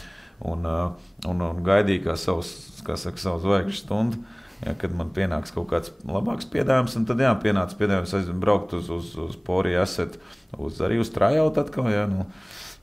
Un, uh, un, un gaidīju kā savus, kā saka, savu zvaigžņu stundu. Ja, kad man pienāks kaut kāds labāks piedāvājums, tad jā, pienāca piedāvājums aizbraukt uz, uz, uz Poriju, esat uz, arī uz Trajautu atkal. Ja, nu,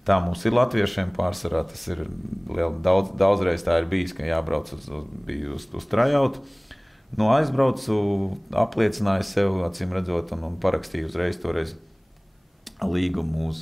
Tā mums ir latviešiem pārsvarā. Tas ir liel, daudz, daudzreiz tā ir bijis, ka jābrauc uz, uz, uz, uz Trajautu. Nu, aizbraucu, apliecināju sev, acīm redzot, un, un parakstīju uzreiz toreiz līgumu uz,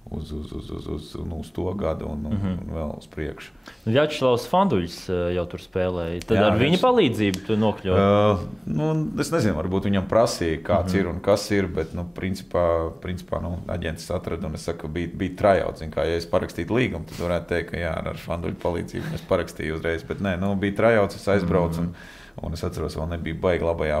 uz, uz, uz, uz, uz, nu, uz to gadu un, un, mm -hmm. un vēl uz priekšu. Ļačslavs Fanduļs eh, jau tur spēlēja. Tad jā, ar viņa es... palīdzību tu nokļuvi? Uh, nu, es nezinu, varbūt viņam prasīja, kāds mm -hmm. ir un kas ir, bet, nu, principā, principā nu, aģents atrada un es saku, bija, bija trajauts. Kā ja es parakstītu līgumu, tad varētu teikt, ka jā, ar Fanduļu palīdzību es parakstīju uzreiz, bet nē, nu, bija trajauts, es aizbraucu. Mm -hmm. Un, es atceros, vēl nebija baigi labajā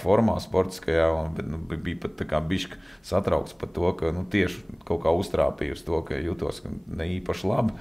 formā, sportiskajā, un, bet nu, bija pat tā kā bišķi satraukts par to, ka nu, tieši kaut kā uztrāpīju uz to, ka jutos ne īpaši labi.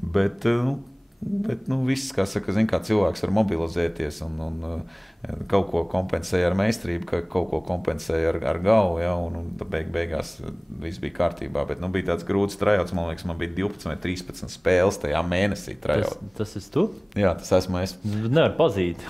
Bet, nu, Bet nu, viss, kā saka, zin, kā cilvēks var mobilizēties un, un uh, kaut ko kompensēja ar meistarību, ka kaut ko kompensēja ar, ar galvu. Ja, un, un beig, beigās viss bija kārtībā. Bet nu, bija tāds grūts trajauts. Man liekas, man bija 12 vai 13 spēles tajā mēnesī. Trajauts. Tas, tas esmu tu? Jā, tas esmu es. Nevar pazīt.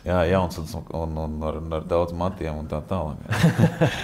Jā, jauns un, un, un ar, ar daudz matiem un tā tālāk.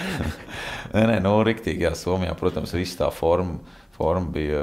nē, nē, nu, riktīgi, jā, Somijā, protams, viss tā forma. Forma bija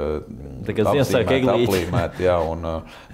aplīmēta. Jā, un,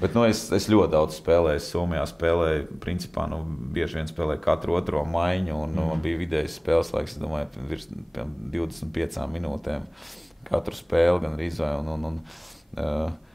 bet nu, es, es ļoti daudz spēlēju. Somijā spēlēju, principā, nu, bieži vien spēlēju katru otro maiņu. Un, nu, mm. bija vidējais spēles laiks, domāju, virs 25 minūtēm katru spēli gan arī izvēlēt. Un, un, un, uh,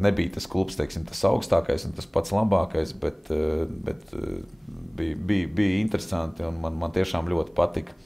nebija tas klubs, teiksim, tas augstākais un tas pats labākais, bet, eh, bet eh, bija, bija, bija interesanti un man, man tiešām ļoti patika.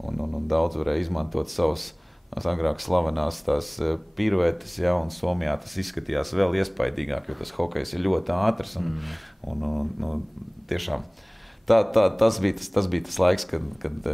Un, un, un daudz varēja izmantot savus agrāk slavenās tās piruetes, ja, un Somijā tas izskatījās vēl iespaidīgāk, jo tas hokejs ir ļoti ātrs. Un, mm. un, un, un, nu, tiešām, tā, tā, tas, bija tas, tas bija tas laiks, kad, kad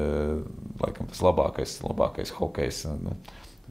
laikam, tas labākais, labākais hokejs. Nu,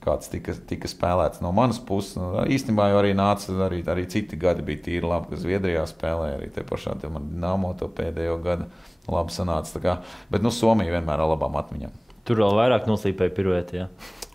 kāds tika, tika spēlēts no manas puses. Nu, īstenībā jau arī nāca arī, arī citi gadi, bija tīri labi, ka Zviedrijā spēlēja arī te pašā te man Nāmo to pēdējo gadu. Labi sanāca. Kā, bet nu, Somija vienmēr ar labām atmiņām. Tur vēl vairāk noslīpēja piruēti. Ja?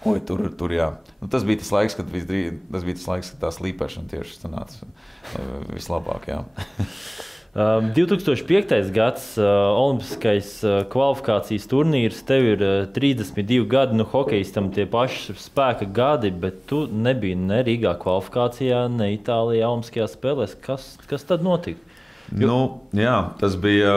Oi, tur, tur jā. Nu, tas bija tas laiks, kad, visdrīz, tas bija tas laiks, kad tā slīpēšana tieši sanāca eh, vislabāk. Um, 2005. gads, uh, Olimpiskais uh, kvalifikācijas turnīrs. Tev ir uh, 32 gadi, nu, hokeistam tie paši spēka gadi, bet tu nebija ne Rīgā kvalifikācijā, ne Itālijā, Olimpiskajā spēlēs. Kas, kas tad notika? Jo... Nu, jā, tas bija.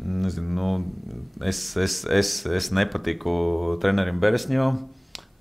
Nezinu, nu, es, es, es, es nepatiku trenerim Beresņovam.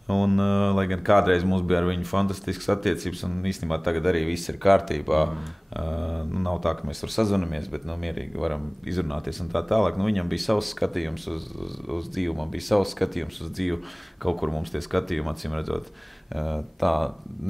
Un, uh, lai gan kādreiz mums bija ar viņu fantastiskas attiecības, un īstenībā tagad arī viss ir kārtībā. Mm. Uh, nu, nav tā, ka mēs tur sazvanāmies, bet nu, mierīgi varam izrunāties un tā tālāk. Nu, viņam bija savs skatījums uz, uz, uz dzīvi, man bija savs skatījums uz dzīvi. Kaut kur mums tie skatījumi, acīm redzot, uh, tā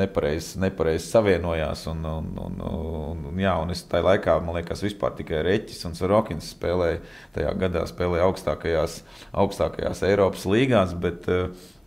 nepareizi nepareiz savienojās. Un, un, un, un, un, jā, un es tajā laikā, man liekas, vispār tikai Reķis un Sorokins spēlēja tajā gadā, spēlēja augstākajās, augstākajās Eiropas līgās. Bet, uh,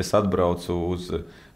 es atbraucu uz,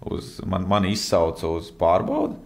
uz man, mani izsauca uz pārbaudi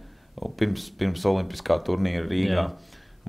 pirms, pirms Olimpiskā turnīra Rīgā. Jā.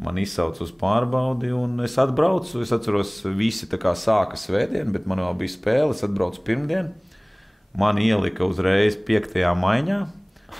Man izsauca uz pārbaudi, un es atbraucu. Es atceros, visi sāka svētdien, bet man vēl bija spēle. Es atbraucu pirmdien. Man ielika uzreiz piektajā maiņā.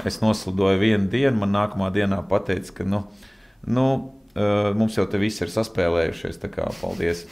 Es noslidoju vienu dienu. Man nākamā dienā pateica, ka nu, nu, eh, mums jau te viss ir saspēlējušies. Kā, paldies!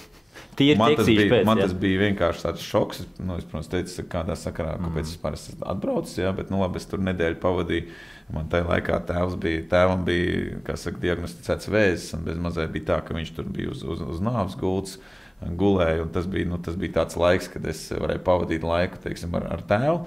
Man tas, bija, pēc, man jā. tas bija vienkārši tāds šoks. Nu, es, protams, teicu, kādā sakarā, kāpēc mm. es esmu atbraucis, jā, bet nu, labi, es tur nedēļu pavadīju. Man tajā laikā tēvs bija, tēvam bija saka, diagnosticēts vēzis, un bez mazliet bija tā, ka viņš tur bija uz, uz, uz nāves gultas. gulēju. Tas bija, nu, tas bija tāds laiks, kad es varēju pavadīt laiku teiksim, ar, ar tēvu.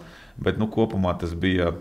Bet nu, kopumā tas bija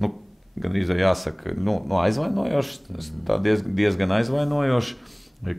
nu, gan arī jāsaka, nu, nu, aizvainojoši. Tas diez, diezgan aizvainojoši,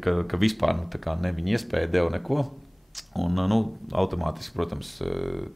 ka, ka vispār nu, ne viņa iespēja deva neko. Un, nu, automātiski, protams,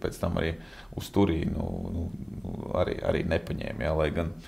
pēc tam arī uz Turīnu nu, nu, arī, arī nepaņēma. Jā, lai gan uh,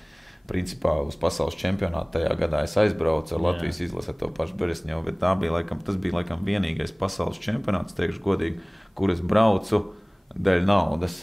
principā uz pasaules čempionātu tajā gadā es aizbraucu ar Latvijas izlasi ar to pašu Beresņevu, bet bija, laikam, tas bija laikam vienīgais pasaules čempionāts, teikšu godīgi, kur es braucu dēļ naudas.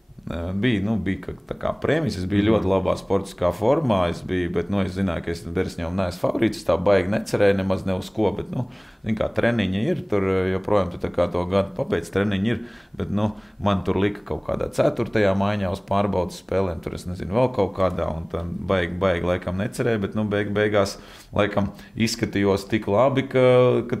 Bija, nu, bija kā prēmijas, es biju ļoti labā sportiskā formā, es biju, bet nu, es zināju, ka es Beresņevam neesmu favorīts, tā baigi necerēju nemaz ne uz ko, bet, nu, kā treniņi ir, tur joprojām tu to gadu pabeidz, treniņi ir. Bet nu, man tur lika kaut kādā ceturtajā maiņā uz pārbaudas spēlēm, tur es nezinu, vēl kaut kādā, un tā baigi, baigi laikam necerēju, bet nu, beig, beigās laikam izskatījos tik labi, ka, ka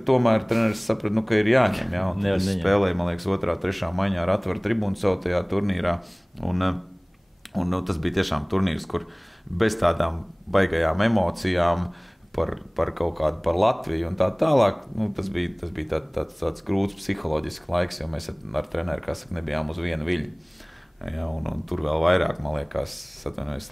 tomēr treneris saprata, nu, ka ir jāņem. Jā, es spēlēju, man liekas, otrā, trešā maiņā ar atveru tribūnu savu tajā turnīrā. Un, un, nu, tas bija tiešām turnīrs, kur bez tādām baigajām emocijām uh, par, par kaut kādu par Latviju un tā tālāk. Nu, tas bija, tas bija tā, tā, tāds grūts psiholoģisks laiks, jo mēs ar treneru saka, nebijām uz vienu viļņu. Ja, un, un tur vēl vairāk, man liekas, atvainojos,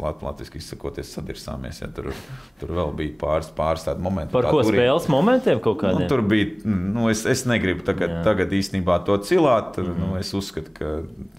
latviešu izsakoties, sadirsāmies. Ja, tur, tur vēl bija pāris, pāris tādi momenti. Par tā, ko tur, spēles momentiem kaut kādiem? Nu, tur bija, nu, es, es negribu tagad, Jā. tagad īstenībā to cilāt. Tur, mm. nu, mhm. es uzskatu, ka,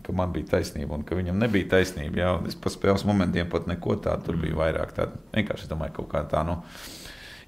ka man bija taisnība un ka viņam nebija taisnība. Ja, es par spēles momentiem pat neko tādu, tur mm. bija vairāk tādu. Vienkārši es domāju, kaut kā tā. Nu,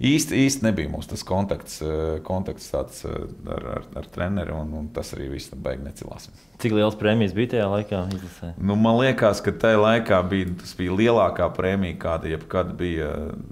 īsti, īsti nebija mums tas kontakts, eh, kontakts tāds eh, ar, ar, ar treneri, un, un tas arī viss beigās necilās. Cik liels prēmijas bija tajā laikā? Izlasē? Nu, man liekas, ka tajā laikā bija, tas bija lielākā prēmija, kāda jebkad bija.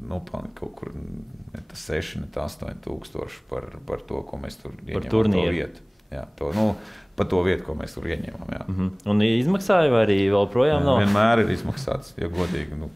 Nu, kaut kur ne tas 6, ne 8 tūkstoši par, par to, ko mēs tur ieņēmām. Jā, to, nu, pa to vietu, ko mēs tur ieņēmām. Jā. Mm -hmm. Un izmaksāja, vai arī joprojām nav? Vienmēr ir izmaksāts, ja godīgi. Nu,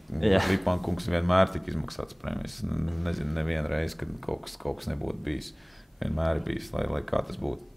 Lipankungs vienmēr tika izmaksāts prēmijas. Nezinu, nevienu reizi, kad kaut kas, kaut kas nebūtu bijis. Vienmēr ir bijis, lai, lai kā tas būtu.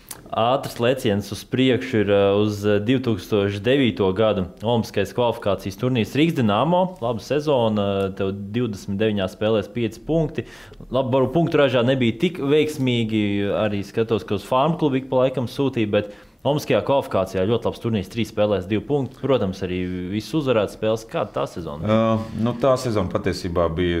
Ātrs leciens uz priekšu ir uh, uz 2009. Uh, gada Olimpiskais kvalifikācijas turnīrs Rīgas Dienāmo. Laba sezona, tev 29 spēlēs 5 punkti. Labi, varbūt punktu ražā nebija tik veiksmīgi. Arī skatos, ka uz farmu klubu ik pa laikam sūtīja. Bet... Olimpiskajā kvalifikācijā ļoti labs turnīrs, trīs spēlēs, divi punkti. Protams, arī viss uzvarēts spēles. Kāda tā sezona? Uh, nu, tā sezona patiesībā bija,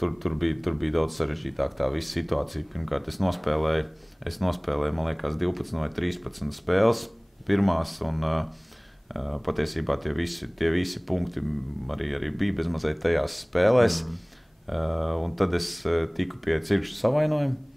tur, tur bija, tur bija daudz sarežģītāka tā visa situācija. Pirmkārt, es nospēlēju Es nospēlēju, man liekas, 12 vai 13 spēles pirmās. Un, uh, patiesībā tie visi, tie visi punkti arī, arī bija bezmazliet tajās spēlēs. Mm. Uh, un tad es tiku pie cirkšņa savainojuma.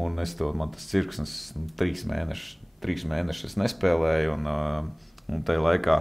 Un es to, man tas cirksnis nu, trīs mēnešus, trīs mēnešus nespēlēju. Un, uh, un tajā laikā,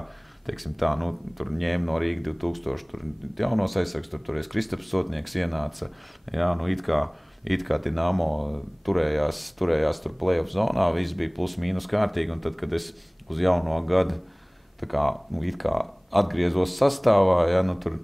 teiksim tā, nu, tur ņēma no Rīgas 2000, tur jaunos aizsargs, tur toreiz Kristaps Sotnieks ienāca. Jā, nu, it kā, uh, it kā Dienāmo turējās, turējās tur playoff zonā, viss bija plus mīnus kārtīgi. Tad, kad es uz jauno gadu kā, nu, atgriezos sastāvā, ja, nu, tur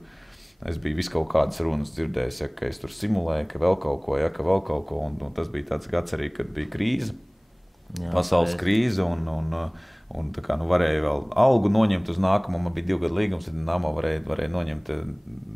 es biju vis kaut kādas runas dzirdējis, ja, ka es tur simulēju, ka vēl kaut ko, ja, ka vēl kaut ko. Un, un tas bija tāds gads arī, kad bija krīze, Jā, pasaules krīze. Un, un, Un, kā, nu, varēja vēl algu noņemt uz nākamo. Man bija divu gadu līgums, tad Namo varēja, varēja noņemt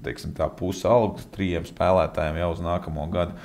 teiksim, pusi algas trijiem spēlētājiem jau uz nākamo gadu.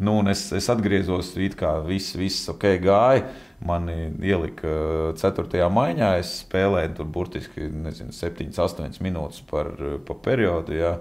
Nu, es, es atgriezos, it kā viss, viss ok, gāja. Mani ielika 4. maiņā. Es spēlēju tur burtiski nezinu, 7, 8 minūtes par, par periodu. Ja,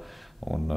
un,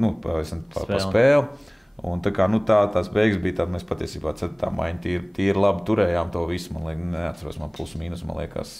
nu, pa, pa, pa spēli. Un tā kā nu, tā, tās beigas bija tādas, mēs patiesībā tā maiņa tīri, tīri labi turējām to visu. Man liekas, neatceros, man plus mīnus, man liekas,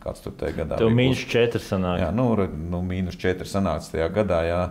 kāds tur tajā gadā. Tev mīnus 4 sanāca. Jā, nu, nu mīnus 4 sanāca tajā gadā, jā.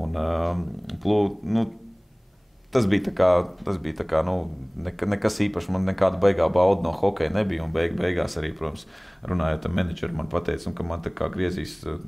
Un, um, plū, nu, tas bija kā, tas bija kā nu, neka, nekas īpašs. Man nekāda baigā bauda no hokeja nebija. Un beig, beigās arī, protams, runājot ar menedžeru, man teica, ka man tā kā griezīs uh,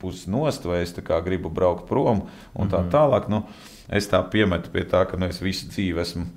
puses nost, vai es gribu braukt prom un tā mhm. tālāk. Nu, es tā piemetu pie tā, ka nu, es visu dzīvi esmu.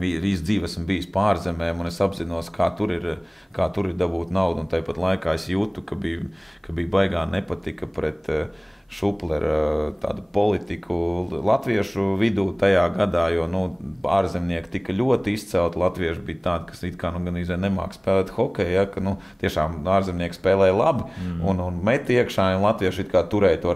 Visu dzīvi esmu bijis pārzemēm, un es apzinos, kā tur ir, kā tur ir dabūt naudu. Tāpat laikā es jūtu, ka bija, ka bija baigā nepatika pret uh, Šuplera tādu politiku latviešu vidū tajā gadā, jo nu, ārzemnieki tika ļoti izcelti. Latvieši bija tādi, kas it kā nu, gan izvēlējās nemāķi spēlēt hokeju, ja, ka nu, tiešām ārzemnieki spēlēja labi mm. un, un met iekšā, un latvieši turēja to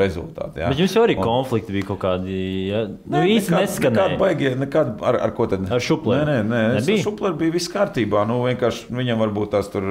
rezultātu. Ja. Bet jums jau arī un, konflikti bija kaut kādi. Ja? Nu, ne, īsti neskanēja. Baigie, nekād, ar, ar ko tad? Ar Šupleru. Nē, nē, nē. Ar Šupleru bija viss kārtībā. Nu, viņam varbūt tās tur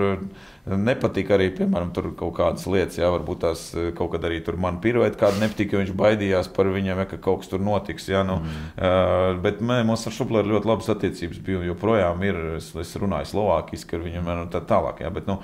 nepatīk arī, piemēram, kaut kādas lietas. Jā, varbūt tās eh, kaut kad arī tur man piruēt, kāda nepatīk, jo viņš baidījās par viņiem, ja, ka kaut kas tur notiks. Jā, nu, mm. uh, bet mē, mums ar Šuplēru ļoti labas attiecības bija. Joprojām ir, es, es runāju slovākiski ar viņiem un tā tālāk. Jā, bet, nu,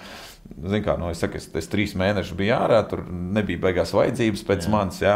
Zin kā, nu, es, saku, es, es trīs mēnešus biju ārā, tur nebija beigās vajadzības pēc jā. manis. Jā,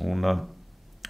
un, uh,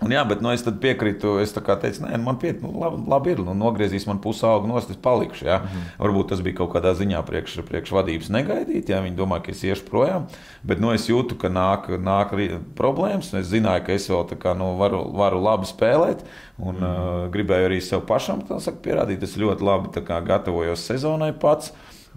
Un jā, bet nu, es piekrītu. Es teicu, nē, man pietiek, nu, labi, labi ir. Nu, nogriezīs man pusaugu nost, es palikšu. Jā. Mm -hmm. Varbūt tas bija kaut kādā ziņā priekš, priekš vadības negaidīt. Jā, viņi domā, ka es iešu projām. Bet nu, es jūtu, ka nāk, nāk problēmas. Es zināju, ka es vēl kā, nu, varu, varu labi spēlēt. Un, mm -hmm. uh, gribēju arī sev pašam saka, pierādīt. Es ļoti labi kā, gatavojos sezonai pats.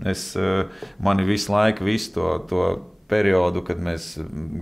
Es, uh, mani visu laiku, visu to, to periodu, kad mēs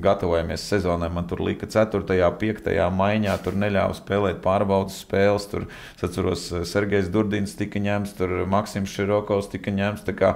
gatavojamies sezonai. Man tur lika 4. un 5. maiņā, tur neļāva spēlēt pārbaudas spēles. Tur, es atceros, Sergejs Durdins tika ņemts, tur Maksims Širokovs tika ņemts. Kā,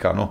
kā, nu,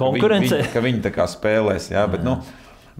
Konkurence. Ka viņi, ka viņi tā kā spēlēs. Jā, bet, nu,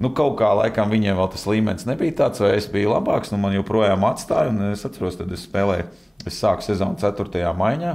Nu, kaut kā laikam viņiem vēl tas līmenis nebija tāds, vai es biju labāks. Nu, man joprojām atstāja, un es atceros, kad es spēlēju, es sāku sezonu 4. maiņā.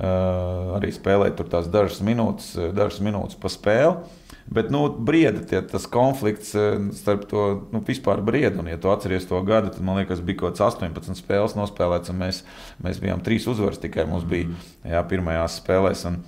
Uh, arī spēlēju tur tās dažas minūtes, dažas minūtes pa spēli. Bet nu, brieda tie, tas konflikts eh, starp to nu, vispār briedu. Un, ja tu atceries to gadu, tad man liekas, bija kaut kāds 18 spēles nospēlēts, un mēs, mēs bijām trīs uzvaras tikai mums bija mm. jā, pirmajās spēlēs. Un,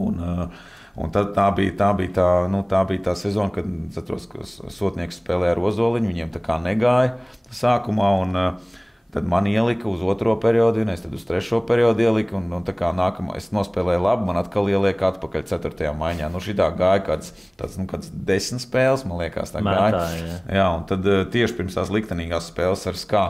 un, uh, Un tad, tā, bija, tā, bija tā, nu, tā bija tā sezona, kad atceros, Sotnieks spēlēja ar Ozoliņu. Viņiem tā kā negāja sākumā. Un, uh, Tad man ielika uz otro periodu, un es uz trešo periodu ieliku. Un, un tā kā nākamā es nospēlēju labi, man atkal ielieka atpakaļ ceturtajā maiņā. Nu, šī tā gāja kāds, tāds, nu, kāds desmit spēles, man liekas, tā Mētā, gāja. Jā. jā, un tad eh, tieši pirms tās liktenīgās spēles ar skā,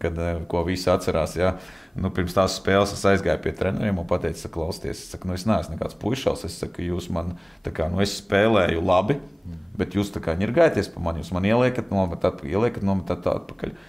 kad, eh, ko visi atcerās. Jā, nu, pirms tās spēles es aizgāju pie treneriem un teicu, klausieties, es, saku, nu, es neesmu nekāds puišals. Es saku, jūs man, kā, nu, es spēlēju labi, bet jūs tā kā ņirgājaties pa mani, jūs man ieliekat, nomet atpakaļ, ieliekat, nomet atpakaļ.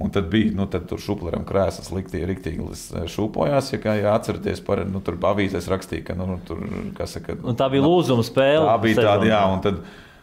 Un tad bija nu, tad tur šupleram krēslas liktī, riktīgi eh, šūpojās. Ja, kā, ja atceraties, par, nu, tur avīzēs rakstīja, ka nu, nu tur, saka, un tā bija lūzuma spēle. Tā bija tāda, jā. Un tad,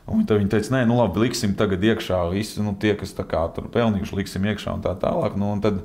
un tad viņi teica, nē, nu labi, liksim tagad iekšā visi nu, tie, kas kā, tur pelnījuši, liksim iekšā un tā tālāk. Nu, un tad,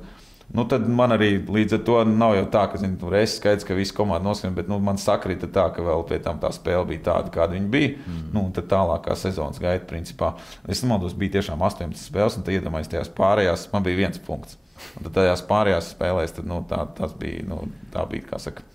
Nu, tad man arī līdz ar to nav jau tā, ka zinu, tur es skaidrs, ka visi komanda noskrien, bet nu, man sakrita tā, ka vēl pie tam tā spēle bija tāda, kāda viņa bija. Mm. Nu, tad tālākā sezonas gaita, principā, es nemaldos, bija tiešām 18 spēles, un tad iedomājieties, tajās pārējās man bija viens punkts. Un tad tajās pārējās spēlēs, tad, nu, tā, tas bija, nu, tā bija, kā saka,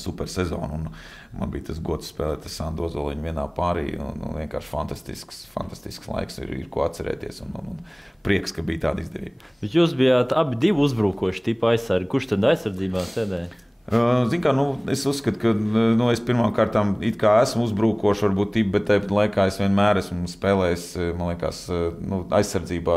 super sezonu. Man bija tas gods spēlēt ar Sandu Ozoliņu vienā pārī. Un, un vienkārši fantastisks, fantastisks laiks, ir, ir ko atcerēties. Un, un, un prieks, ka bija tāda izdevība. Jūs bijāt abi uzbrukoši tipu aizsargi. Kurš tad aizsardzībā sēdēja? Zin kā, nu, es uzskatu, ka nu, es pirmkārt esmu uzbrukošs, varbūt tīp, bet tāpat laikā es vienmēr esmu spēlējis liekas, nu, aizsardzībā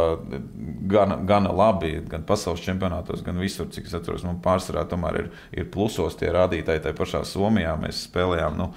gana, gana labi. Gan pasaules čempionātos, gan visur, cik es atceros, man pārsvarā tomēr ir, ir plusos tie rādītāji. Tā pašā Somijā mēs spēlējām. Nu,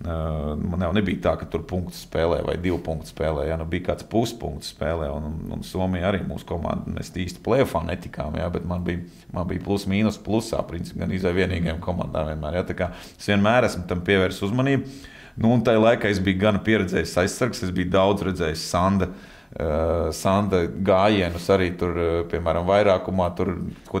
Man jau nebija tā, ka tur punkts spēlē vai divu punktu spēlē. Ja? Nu, bija kāds puspunkts spēlē, un, un, un Somija arī mūsu komanda. Mēs īsti plēfā netikām, ja? bet man bija, man bija plus mīnus plusā, principā gan izai vienīgajām komandām vienmēr. Ja? Tā kā es vienmēr esmu tam pievērsis uzmanību. Nu, un tajā laikā es biju gan pieredzējis aizsargs, es biju daudz redzējis Sandu. Uh, Sanda gājienus arī tur, uh, piemēram, vairākumā, tur, ko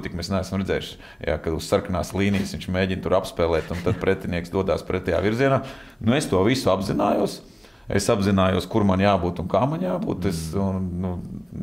tik mēs neesam redzējuši. Jā, kad uz sarkanās līnijas viņš mēģina tur apspēlēt, un tad pretinieks dodas pretējā virzienā. Nu, es to visu apzinājos. Es apzinājos, kur man jābūt un kā man jābūt. Es, un, nu,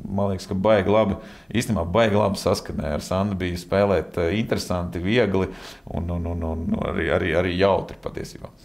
man liekas, ka baigi labi, īstenībā baigi labi saskanēja ar Sandu. Bija spēlēt uh, interesanti, viegli un, un, un, un arī, arī, arī jautri patiesībā.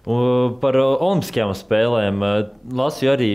Par Olimpiskajām spēlēm lasīju arī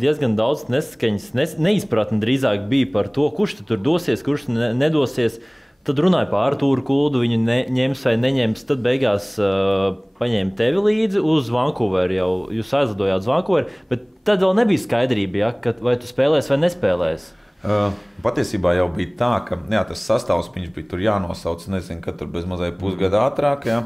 diezgan daudz neskaņas, neizpratni drīzāk bija par to, kurš tur dosies, kurš ne, nedosies. Tad runāja par Arthuru Kuldu, viņu ne, ņems vai neņems. Tad beigās uh, paņēma tevi līdzi uz Vankūveru. Jau jūs aizlidojāt uz Vankūveru, bet tad vēl nebija skaidrība, ja, ka, vai tu spēlēsi vai nespēlēsi. Uh, patiesībā jau bija tā, ka jā, tas sastāvs bija jānosauc, nezinu, kad tur bez mazliet pusgada ātrāk. Jā.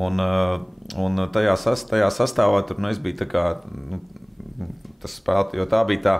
Un, uh, un tajā, sas, tajā sastāvā tur nu, biju kā, nu, tas spēlēt, jo tā bija tā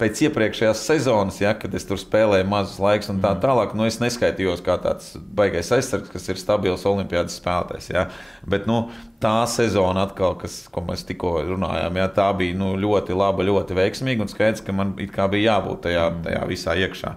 pēc iepriekšējās sezonas, ja, kad es tur spēlēju mazus laikus un tā mm. tālāk, nu, es neskaitījos kā tāds baisais aizsargs, kas ir stabils olimpiādas spēlētājs. Ja. Bet nu, tā sezona, atkal, kas, ko mēs tikko runājām, ja, tā bija nu, ļoti laba, ļoti veiksmīga un skaidrs, ka man bija jābūt tajā, mm. tajā visā iekšā.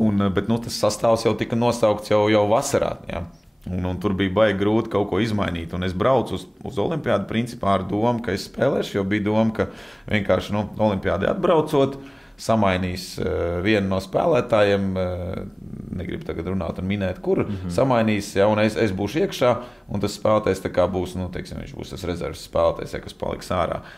Un, bet nu, tas sastāvs jau tika nosaukts jau, jau vasarā. Ja. Un, un tur bija baigi grūti kaut ko izmainīt. Un es braucu uz, uz Olimpiādu principā ar domu, ka es spēlēšu, jo bija doma, ka vienkārši nu, Olimpiādi atbraucot, samainīs uh, vienu no spēlētājiem. Uh, negribu tagad runāt un minēt, kur mm -hmm. samainīs, ja, un es, es būšu iekšā, un tas spēlētājs būs, nu, teiksim, viņš būs tas rezerves spēlētājs, ja, kas paliks ārā.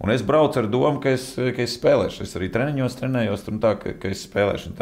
Un es braucu ar domu, ka es, ka es spēlēšu. Es arī treniņos trenējos, tur tā, ka, ka es spēlēšu.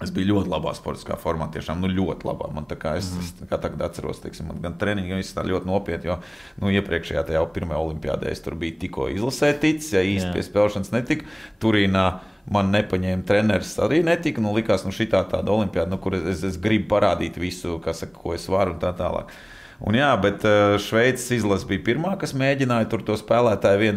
Es biju ļoti labā sportiskā formā, tiešām nu, ļoti labā. Man tā kā es, mm. es kā tagad atceros, teiksim, gan treniņu, gan viss tā ļoti nopietni. Jo nu, iepriekšējā tajā pirmajā olimpiādē es tur biju tikko izlasē ticis, ja īsti pie spēlēšanas netika. Turīnā man nepaņēma treneris arī netika. Nu, likās, nu, šī tā tāda olimpiāda, nu, kur es, es gribu parādīt visu, kas, ko es varu un tā tālāk. Un, jā, bet eh, Šveices izlase bija pirmā, kas mēģināja tur to spēlētāju vienu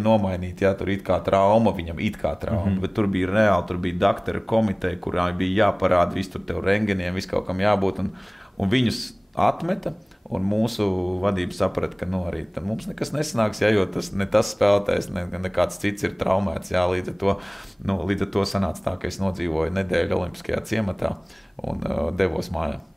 nomainīt. Jā, tur it kā trauma, viņam it kā trauma, mm -hmm. bet tur bija reāli, tur bija doktora komiteja, kurā bija jāparāda viss tur rengeniem, viss kaut kam jābūt. Un, un viņus atmeta. Un mūsu vadība saprata, ka nu, arī mums nekas nesanāks, ja, jo tas ne tas spēlētājs, ne, ne kāds cits ir traumēts. Jā, līdz, ar to, nu, līdz ar to sanāca tā, ka es nodzīvoju nedēļu Olimpiskajā ciematā un uh, devos mājās.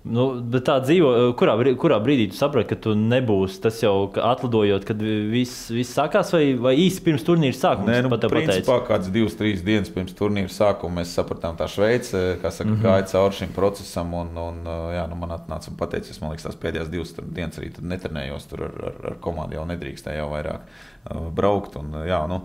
Nu, bet tā dzīvo, kurā, kurā brīdī tu saprati, ka tu nebūsi tas jau atlidojot, kad viss, viss sākās, vai, vai īsi pirms turnīra sākuma? Nē, nu, principā kāds divas, trīs dienas pirms turnīra sākuma mēs sapratām, tā Šveice, kas saka, mm -hmm. gāja cauri šim procesam, un, un jā, nu, man atnāca un pateica, es man liekas, tās pēdējās divas dienas arī netrenējos tur ar, ar, ar komandu, jau nedrīkstēju jau vairāk uh, braukt. Un, jā, nu,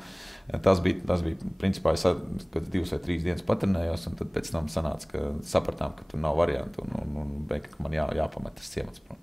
Tas bija, tas bija principā, es kad divas vai trīs dienas patrenējos, un tad pēc tam sanāca, ka sapratām, ka tur nav variantu, un, un, un beig, man jā, jāpamet tas ciemats. Prom.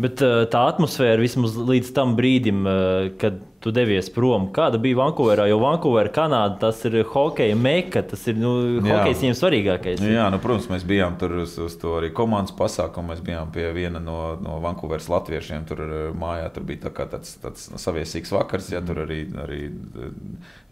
Bet uh, tā atmosfēra vismaz līdz tam brīdim, uh, kad tu devies prom, kāda bija Vankūverā? Jo Vankūverā, Kanāda, tas ir hokeja meka, tas ir nu, hokejs viņiem svarīgākais. Jā, nu, protams, mēs bijām tur uz, uz to arī komandas pasākumu. Mēs bijām pie viena no, no Vankūveras latviešiem. Tur mājā tur bija tā tāds, tāds saviesīgs vakars, ja tur arī, arī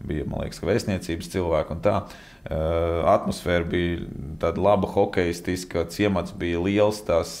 bija, man liekas, vēstniecības cilvēki un tā. Uh, atmosfēra bija tāda laba, hokeistiska, ciemats bija liels. Tās,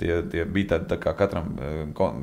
tie, tie bija tādi, tā kā katram,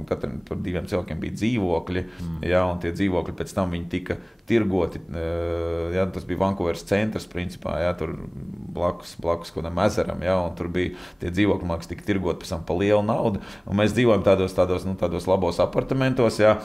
katram par diviem cilvēkiem bija dzīvokļi. Mm. Jā, un tie dzīvokļi pēc tam tika tirgoti. Jā, tas bija Vankūveras centrs, principā, jā, tur blakus, blakus kādam ezeram. Jā, tur bija tie dzīvokļi, kas tika tirgoti pēc tam par lielu naudu. Un mēs dzīvojam tādos, tādos, nu, tādos labos apartamentos. Jā.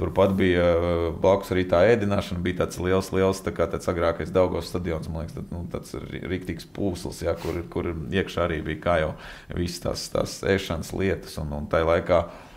Turpat bija uh, blakus arī tā ēdināšana, bija tāds liels, liels tā kā tāds agrākais Daugos stadions, man liekas, tad, nu, tāds rīktīgs pūsls, ja, kur, kur iekšā arī bija kā jau visas tās, tās ēšanas lietas. Un, un tajā laikā uh,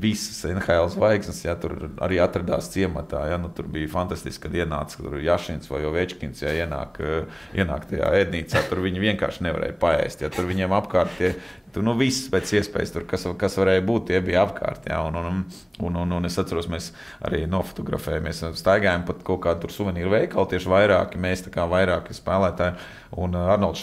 visas NHL zvaigznes, ja tur arī atradās ciematā. Ja, nu, tur bija fantastiski, kad ienāca tur Jašins vai Ovečkins, ja ienāk, uh, ienāk tajā ēdnīcā. Tur viņi vienkārši nevarēja paēst. Ja, tur viņiem apkārt tie Tur nu, viss pēc iespējas, tur, kas, kas varēja būt, tie bija apkārt. Ja, un, un, un, un, un es atceros, mēs arī nofotografējāmies, staigājām pat kaut kādu suvenīru veikalu, tieši vairāki, mēs kā vairāki spēlētāji. Un uh, Arnolds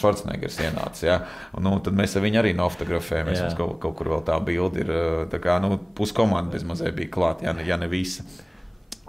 Švarcnegers ienāca. Ja, un, nu, tad mēs ar viņu arī nofotografējāmies. Mums kaut, kaut kur vēl tā bilde ir. Uh, tā kā nu, puskomanda bezmazliet bija klāta, ja, ja ne visa.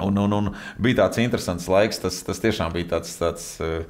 Un, un, un bija tāds interesants laiks, tas, tas tiešām bija tāds, tāds uh,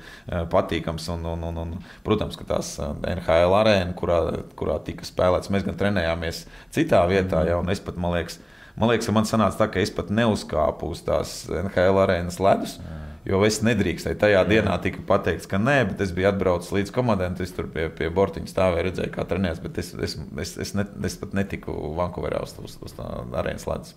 patīkams. Un, un, un, un, protams, ka tās eh, NHL arēna, kurā, kurā tika spēlēts, mēs gan trenējāmies citā vietā, jau es pat, man liekas, man liekas, ka man sanāca tā, ka es pat neuzkāpu uz tās NHL arēnas ledus. Jo es nedrīkstēju. Tajā Jā. dienā tika pateikts, ka nē, bet es biju atbraucis līdz komandai. Es tur pie, pie bortiņa stāvēju, redzēju, kā trenējas. Bet es, es, es, es, ne, es pat netiku Vankūverā uz, uz, uz tā arēnas ledus.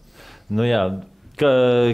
Nu jā, Kā,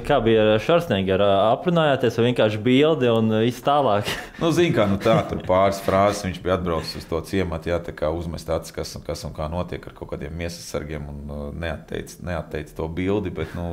kā bija ar Šarstnēgeru? Aprunājāties vai vienkārši bildi un viss tālāk? nu, zin, kā, nu tā, tur pāris frāzes viņš bija atbraucis uz to ciematu, jā, tā kā uzmest acis, kas, kas un kā notiek ar kaut kādiem miesas sargiem un uh, neatteic, neatteic to bildi, bet, nu,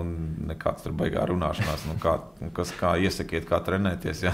nekāds tur baigā runāšanās, nu, kā, kas, kā iesakiet, kā trenēties,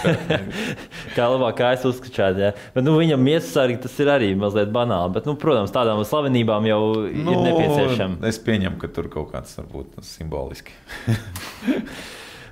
kā labāk kājas uzskačāt, jā. Bet, nu, viņam miesas sargi tas ir arī mazliet banāli, bet, nu, protams, tādām slavenībām jau nu, ir nepieciešama. Es pieņemu, ka tur kaut kāds varbūt tas simboliski.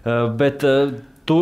Uh, bet uh, tu,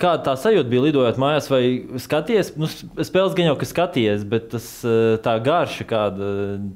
kā tā sajūta bija lidojot mājās, vai skaties? Nu, spēles gan jau, ka skaties, bet tas, uh, tā garša, kāda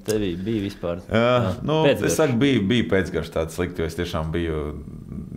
tev bija vispār? Jā, nu, es saku, bija, bija pēcgarša tāda slikta, jo es tiešām biju,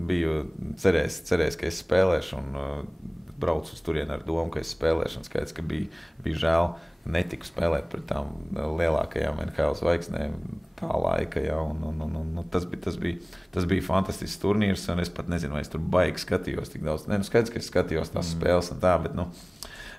biju cerējis, cerējis ka es spēlēšu. Un, uh, braucu uz turieni ar domu, ka es spēlēšu. Skaidrs, ka bija, bija žēl, ka netiku spēlēt pret tām lielākajām NHL zvaigznēm tā laika. Ja, un, un, un, un, un tas, bija, tas, bija, tas bija fantastisks turnīrs, un es pat nezinu, vai es tur baigi skatījos tik daudz. Nē, nu, skaidrs, ka es skatījos tās mm. spēles un tā, bet. Nu,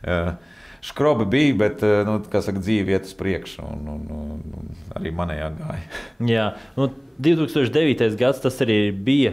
uh, Skrobi bija, bet nu, saka, dzīve iet uz priekšu, un, un, un, un arī manējā gāja. Jā, nu, 2009. gads tas arī bija,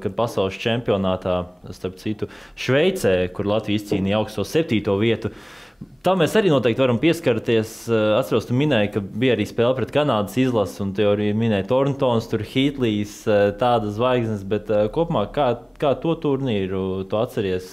kad pasaules čempionātā, starp citu, Šveicē, kur Latvija izcīnīja augsto septīto vietu. Uh, Tā mēs arī noteikti varam pieskarties. Eh, atceros, tu minēji, ka bija arī spēle pret Kanādas izlasi, un te arī minēja Torntons, tur Hitlīs, eh, tādas zvaigznes. Bet eh, kopumā kā, kā to turnīru tu atceries?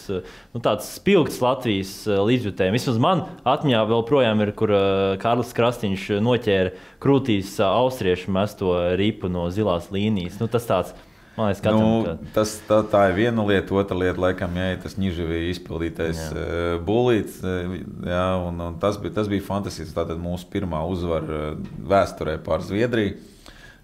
Nu, tāds spilgts Latvijas līdzjutējums. Vismaz man atmiņā vēl projām ir, kur Kārlis Krastīņš noķēra krūtīs austriešu mesto ripu no zilās līnijas. Nu, tas tāds Man liekas, katram, nu, ka... tas, tā, tā ir viena lieta. Otra lieta, laikam, jā, tas Nižavija izpildītais jā. uh, bulīts. Uh, jā, un, un tas, bija, tas bija fantastisks. Tā bija mūsu pirmā uzvara uh, vēsturē pār Zviedriju.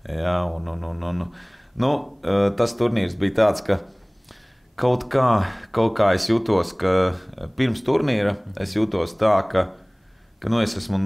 Jā, un, un, un, un, nu, tas turnīrs bija tāds, ka kaut kā, kaut kā es jutos, ka pirms turnīra es jutos tā, ka, ka nu, es esmu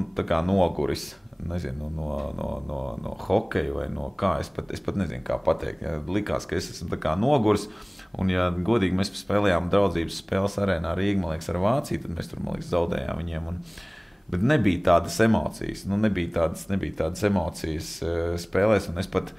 noguris nezinu, no, no, no, no hokeja vai no kā. Es pat, es pat nezinu, kā pateikt. Ja, likās, ka es esmu noguris. Un, ja godīgi mēs spēlējām draudzības spēles arēnā Rīgā, man liekas, ar Vāciju, tad mēs tur liekas, zaudējām viņiem. Un, bet nebija tādas emocijas. Nu, nebija, tādas, nebija tādas emocijas uh, spēlēs. Es pat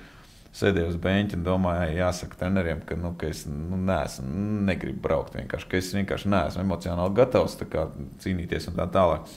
sēdēju uz beigta un domāju, jāsaka treneriem, ka, nu, ka es nu, neesmu, negribu braukt. Vienkārši, es vienkārši neesmu emocionāli gatavs kā, cīnīties un tā tālāk.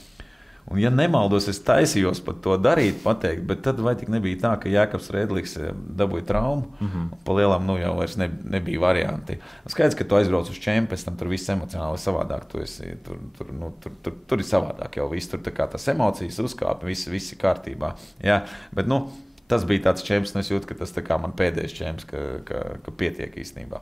Un, ja nemaldos, es taisījos pat to darīt, pateikt, bet tad vai tik nebija tā, ka Jēkabs Rēdlis eh, dabūja traumu? Mm -hmm. Pa lielam, nu jau ne, nebija varianti. Skaidrs, ka tu aizbrauc uz čempionu, tam tur viss emocionāli savādāk. Tu esi, tur, tur, nu, tur, tur, tur ir savādāk jau viss. Tur tas emocijas uzkāpa, viss, viss ir kārtībā. Jā, bet, nu, tas bija tāds čempions, un es jūtu, ka tas man pēdējais čempions, ka, ka, ka pietiek īstenībā.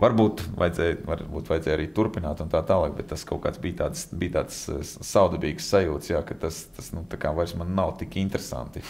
Varbūt vajadzēja, varbūt vajadzēja arī turpināt, un tā tālāk, bet tas kaut kāds bija tāds, bija tāds saudabīgs sajūts, jā, ka tas, tas nu, vairs man nav tik interesanti.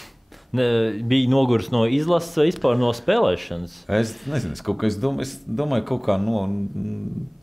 Ne, bija noguris no izlases, vispār no spēlēšanas. Es nezinu, es, kā, es, domāju, es domāju, ka kaut kā no.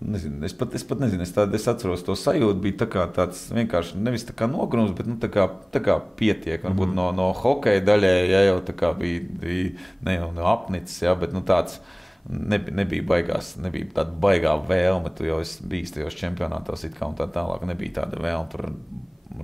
Nezinu, es, pat, es pat nezinu, es, tād, es atceros to sajūtu. Bija tā tāds vienkārši nevis tā kā nogurums, bet nu, tā kā, tā kā pietiek. Varbūt mm -hmm. no, no hokeja daļai ja, jau bija, bija ne jau no apnicis, ja, bet nu, tāds nebija, nebija baigās, nebija tāda baigā vēlme. Tu jau biji tajos čempionātos, kā tā tālāk. Nebija tāda vēlme tur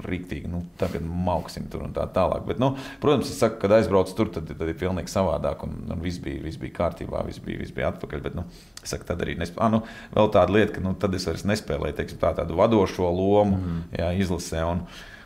rīktīgi, nu, tagad mauksim tur un tā tālāk. Bet, nu, protams, es saku, kad aizbraucu tur, tad, tad ir pilnīgi savādāk. Un, un viss, bija, viss bija kārtībā, viss bija, viss bija atpakaļ. Bet, nu, es saku, tad arī nespēju. Ah, nu, vēl tāda lieta, ka nu, tad es vairs nespēlēju teiksim, tā, tādu vadošo lomu mm. jā, izlasē. Un,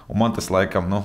un man tas laikam. Nu,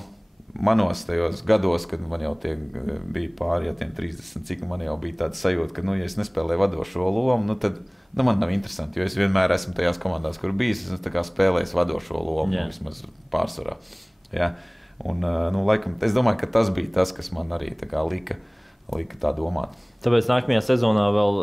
manos tajos gados, kad man jau tie bija pāri ja, 30, cik man jau bija tāds sajūta, ka, nu, ja es nespēlēju vadošo lomu, nu, tad nu, man nav interesanti. Jo es vienmēr esmu tajās komandās, kur bijis, es esmu spēlējis vadošo lomu, yeah. vismaz pārsvarā. Ja? Un, nu, laikam, es domāju, ka tas bija tas, kas man arī lika. Lika tā domāt. Tāpēc nākamajā sezonā vēl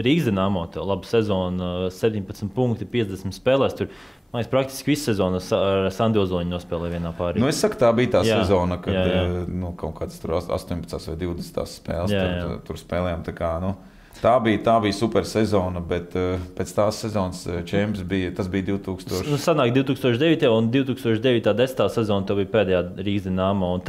Rīgas dīnāmo, jau laba sezona, 17 punkti, 50 spēlēs. Tur Man liekas, praktiski visu sezonu ar Sandu Ozoliņu nospēlēja vienā pārī. Nu, es saku, tā bija tā jā, sezona, kad jā, jā. Eh, nu, kaut kādas 18 vai 20 spēles jā, jā. Tur, tur spēlējām. Kā, nu, tā, bija, tā bija super sezona, bet uh, pēc tās sezonas eh, čempions bija, tas bija 2000. Nu, sanāk 2009. un 2009. 10. sezona, tā bija pēdējā Rīgas dīnāma. Un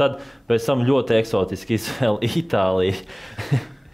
tad pēc tam ļoti eksotiski izvēle Itālija.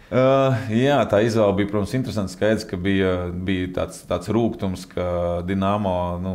Uh, jā, tā izvēle bija, protams, interesanta. Skaidrs, ka bija, bija tāds, tāds rūkums, ka Dienāmo nu,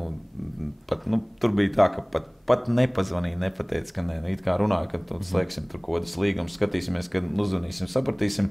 pat, nu, tur bija tā, ka pat, pat nepazvanīja, nepateica, ka nē, nu, it kā runāja, ka tur slēgsim tur kaut kādas līgumas, skatīsimies, kad uzzvanīsim, sapratīsim.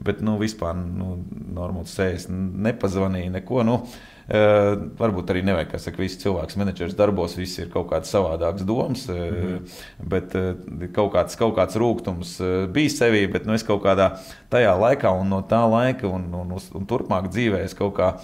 Bet nu, vispār nu, normāli sēž, nepazvanīja neko. Nu, Uh, varbūt arī nevajag, kas saka, visi cilvēks, menedžers darbos, viss ir kaut kāds savādāks domas, mm -hmm. bet uh, kaut kāds, kaut kāds rūkums bija sevī, bet nu, es kaut kādā tajā laikā un no tā laika un, un, un, un turpmāk dzīvē es kaut kādā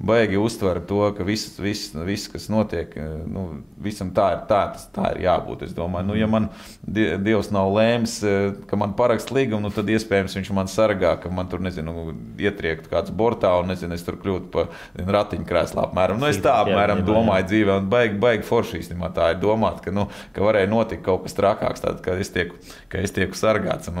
baigi uztver to, ka viss, viss, viss kas notiek, eh, nu, visam tā ir, tā, tas, tā ir jābūt. Es domāju, nu, ja man Dievs nav lēms, eh, ka man parakst līgumu, nu, tad iespējams viņš man sargā, ka man tur, nezinu, ietriektu kāds bortā un, nezinu, es tur kļūtu par ratiņkrēslā apmēram. Nu, es tā apmēram domāju dzīvē un baigi, baigi forši īstenībā tā ir domāt, ka, nu, ka varēja notikt kaut kas trakāks, tad, kad es tieku, ka es tieku sargāts un,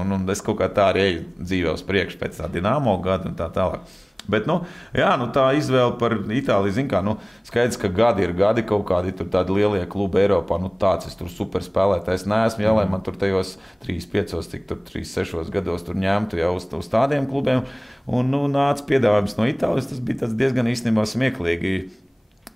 un, un es kaut kā tā arī eju dzīvē uz priekšu pēc tā dināmo gada un tā tālāk. Bet, nu, jā, nu, tā izvēle par Itāliju, zin, kā, nu, skaidrs, ka gadi ir gadi, kaut kādi tādi lielie klubi Eiropā. Nu, tāds es tur super spēlētājs neesmu. Jā, lai man tur tajos 3, 5, cik tur 3, 6 gados tur ņemtu jau uz, uz tādiem klubiem. Un nu, nāca piedāvājums no Itālijas. Tas bija diezgan īstenībā smieklīgi.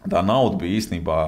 Tā nauda bija īstenībā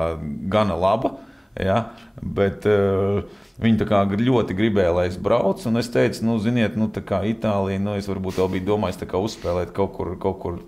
gana laba. Ja, bet, uh, Viņi ļoti gribēja, lai es braucu, un es teicu, nu, ziniet, nu, tā kā Itālija, nu, es varbūt vēl biju domājis uzspēlēt kaut kur, kaut kur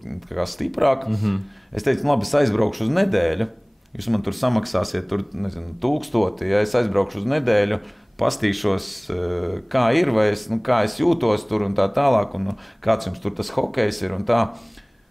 stiprāk. Mm -hmm. Es teicu, nu, labi, es aizbraukšu uz nedēļu. Jūs man tur samaksāsiet, tur, nezinu, tūkstoti, ja es aizbraukšu uz nedēļu. Pastīšos, eh, kā ir, vai es, nu, kā es jūtos tur un tā tālāk, un nu, kāds jums tur tas hokejs ir un tā.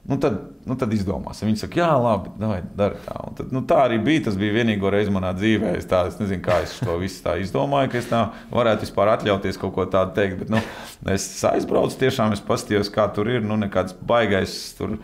Nu, tad, nu, tad izdomāsim. Viņi saka, jā, labi, davai, dari tā. Un tad, nu, tā arī bija. Tas bija vienīgo reizi manā dzīvē. Es, tā, es nezinu, kā es to visu tā izdomāju, ka es tā varētu vispār atļauties kaut ko tādu teikt. Bet, nu, es aizbraucu, tiešām es paskatījos, kā tur ir. Nu, nekāds baigais tur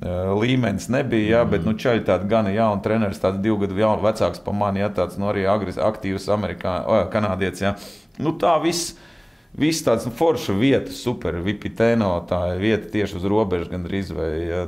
līmenis nebija, jā, bet nu, čaļi tādi gan jauni treneris, tāds divu gadu vecāks par mani, jā, tāds nu, arī agres, aktīvs amerikā, kanādietis. Nu, tā viss Viss tāds nu, forša vieta, super. Vipitēno tā ir vieta tieši uz robežas, gandrīz vai ja,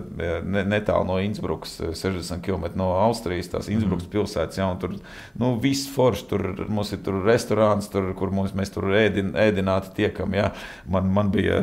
ne, netālu no Innsbruckas, 60 km no Austrijas, tās Innsbruckas mm. pilsētas. Ja, tur nu, viss forši, tur mums ir tur restorāns, tur, kur mums, mēs tur ēdin, ēdināti tiekam. Ja. Man, man bija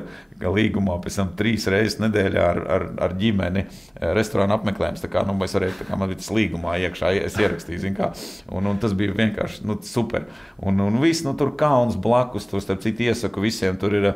līgumā pēc tam trīs reizes nedēļā ar, ar, ar ģimeni restorāna apmeklējums. Tā kā, nu, mēs varējām, kā man bija tas līgumā iekšā, es ierakstīju, kā, un, un tas bija vienkārši nu, super. Un, un viss, nu, tur kalns blakus, tur starp citu iesaku visiem. Tur ir,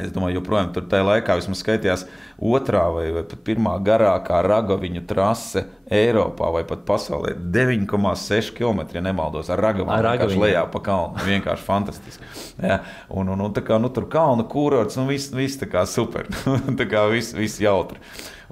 es domāju, joprojām tur tajā laikā vismaz skaitījās otrā vai, vai pat pirmā garākā ragaviņu trase Eiropā vai pat pasaulē. 9,6 km, ja nemaldos, ar ragaviņu. Ragaviņu lejā pa kalnu. Vienkārši fantastiski. Ja, un, un, un tā kā nu, tur kalnu kūrots, nu viss vis tā kā super. tā kā viss vis jautri.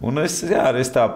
Un es, jā, es tā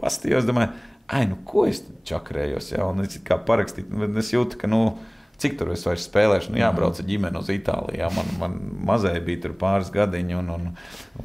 pastījos, domāju, ai, nu ko es čakrējos, ja, un es kā parakstīt, es jūtu, ka, nu, cik tur es vairs spēlēšu. Nu, jābrauc ar ģimeni uz Itāliju. Jā, man, man mazai bija tur pāris gadiņi, un, un,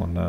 un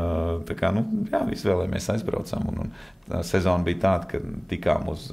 tā kā nu, jā, izvēlējāmies aizbraucam. Un, un sezona bija tāda, ka tikām uz.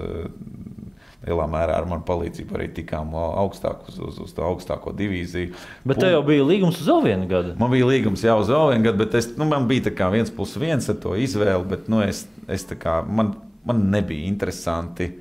Lielā mērā ar manu palīdzību arī tikām augstāk uz, uz, uz to augstāko divīziju. Bet tev jau bija līgums uz vēl vienu gadu. Man bija līgums jau uz vēl vienu gadu, bet es, nu, man bija viens plus viens ar to izvēli. Bet, nu, es, es kā, man, man nebija interesanti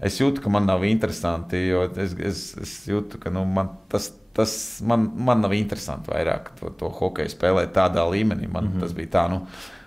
es jūtu, ka man nav interesanti, jo es, es, es jūtu, ka nu, man tas, tas man, man nav interesanti vairāk to, to hokeju spēlēt tādā līmenī. Man mm -hmm. tas bija tā, nu,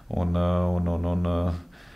un, un, un, un, un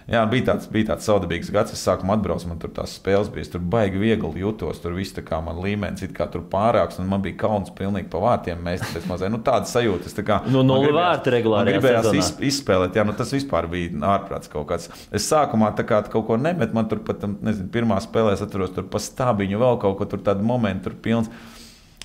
Jā, bija tāds, bija tāds saudabīgs gads, es sākumā atbraucu, man tur tās spēles bija. Tur baigi viegli jutos, tur viss kā man līmenis, it kā tur pārāks, un man bija kauns pilnīgi pa vārtiem. Mēs tam mazliet nu, tādu sajūtu. Es tā kā no nu, nulles vārta regulāri gribējās iz, izspēlēt. Jā, nu, tas vispār bija ārprāts kaut kāds. Es sākumā tā kā kaut ko nemetu, man tur pat, nezinu, pirmā spēlē es atceros, tur pa stābiņu vēl kaut ko tur tādu momentu tur pilns.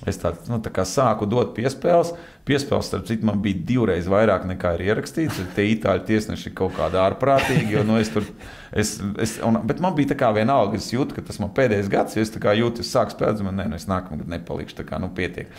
Es tādu, nu, tā sāku dot piespēles. Piespēles, starp citu, man bija divreiz vairāk nekā ir ierakstīts. Tie itāļu tiesneši ir kaut kādi ārprātīgi. Jo, nu, es tur, es, es, un, bet man bija tā kā vienalga, es jūtu, ka tas man pēdējais gads, jo es jūtu, es sāku spēlēt, man nē, nu, es nākamā gada nepalikšu. Tā kā nu, pietiek.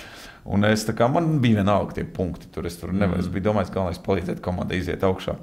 Un es, kā, man bija vienalga tie punkti. Tur es, tur nevar, es mm. biju domājis, ka galvenais palīdzēt komandai iziet augšā.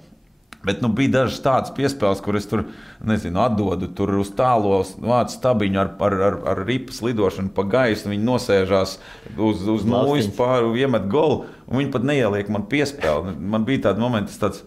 Bet nu, bija dažas tādas piespēles, kuras tur nezinu, atdodu tur uz tālos vācu stabiņu ar, ar, ar, ar ripas lidošanu pa gaisu. Viņi nosēžās uz, uz nulles pāri, iemet golu, un viņi pat neieliek man piespēli. Man bija tāds moments, tāds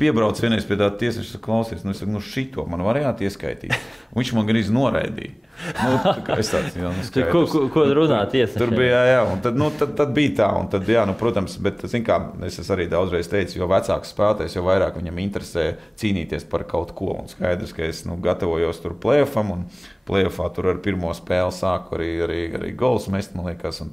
piebrauc vienreiz pie tā tiesneša, klausies, nu, es saku, nu šito man varējāt ieskaitīt. Un viņš man gan iznoraidīja. Nu, es tāds, jā, nu, skaidrs. ko, ko, ko runāt tiesneša? Tur bija, jā, jā, un tad, nu, tad, tad bija tā, un tad, jā, nu, protams, bet, zin kā, es arī daudzreiz teicu, jo vecāks spēlētājs, jo vairāk viņam interesē cīnīties par kaut ko, un skaidrs, ka es, nu, gatavojos tur plēfam, un plēfā tur ar pirmo spēli sāku arī, arī, arī gols mest, man liekas, un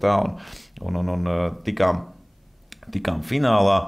tā, un, un, un, un tikām, tikām finālā,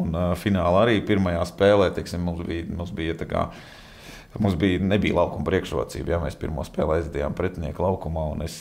Un uh, finālā arī pirmajā spēlē teiksim, mums bija, mums bija tā kā. Mums bija, nebija laukuma priekšrocība. Ja mēs pirmo spēli aizdījām pretinieku laukumā, un es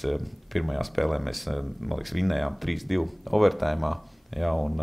pirmajā spēlē mēs, liekas, vinnējām 3-2 overtājumā. Ja, un,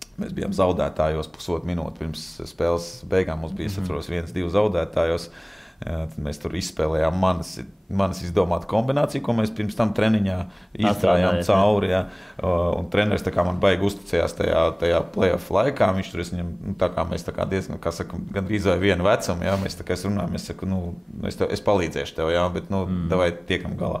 Mēs bijām zaudētājos pusotru minūti pirms spēles beigām. Mums bija, mm -hmm. es atceros, viens, divi zaudētājos. Uh, Jā, mēs tur izspēlējām manas, manas izdomātu kombināciju, ko mēs pirms tam treniņā izstrādājām cauri. Jā. Un treneris man baigi uzticējās tajā, tajā playoff laikā. Viņš tur viņam, nu, tā kā mēs tā kā diezgan, kā saka, gandrīz vai vienu vecumu, jā, mēs tā kā es runājam, es saku, nu, es, tev, es palīdzēšu tev, jā, bet, nu, mm. davai tiekam galā.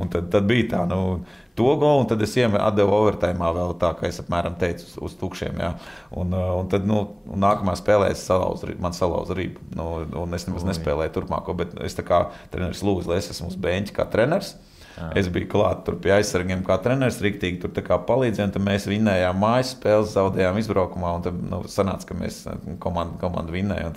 Un tad, tad bija tā, nu, to golu, un tad es iedevu overtime vēl tā, kā es apmēram teicu, uz, uz tukšiem. Jā. Un, uh, un tad, nu, un nākamā spēlē es salauzu, man salauzu rīpu. Nu, un es nemaz nespēlēju turpmāko, bet es tā kā treneris lūdzu, lai es esmu uz beņķa kā treneris. Jā. Es biju klāts tur pie aizsargiem, kā treneris, rīktīgi tur palīdzēja. Tad mēs vinnējām mājas spēles, zaudējām izbraukumā. Tad nu, sanāca, ka mēs komandu, komandu vinnējām.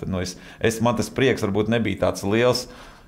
Tad, nu, es, es, man tas prieks varbūt nebija tāds liels.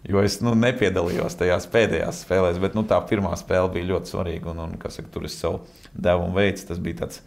Jo es nu, nepiedalījos tajās pēdējās spēlēs, bet nu, tā pirmā spēle bija ļoti svarīga. Un, un, saka, tur es savu devumu veidu. Tas bija tāds,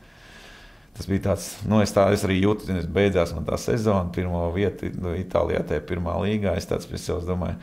tas bija tāds, nu, es, tā, es arī jūtu, ka beidzās man tā sezona, pirmā vieta nu, Itālijā, tajā pirmā līgā. Es tāds pie sevis domāju,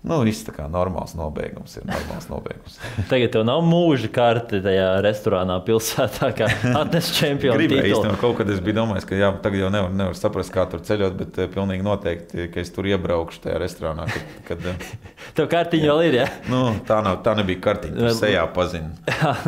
Nu, viss tā kā normāls nobeigums ir normāls nobeigums. Tagad tev nav mūža karte tajā restorānā, pilsētā, kā atnest čempionu titulu. Īstenībā, kaut kad es biju domājis, ka jā, tagad jau nevar, nevar saprast, kā tur ceļot, bet uh, pilnīgi noteikti, ka es tur iebraukšu tajā restorānā. Kad, kad, uh, Tev kartiņa vēl ir, ja? Nu, tā, nav, tā nebija kartiņa, tas sejā pazina.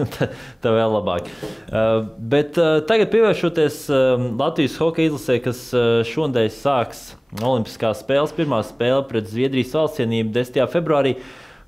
tā vēl labāk. Uh, bet uh, tagad pievēršoties uh, Latvijas hokeja izlasē, kas uh, šodien sāks Olimpiskās spēles, pirmā spēle pret Zviedrijas valstsienību 10. februārī.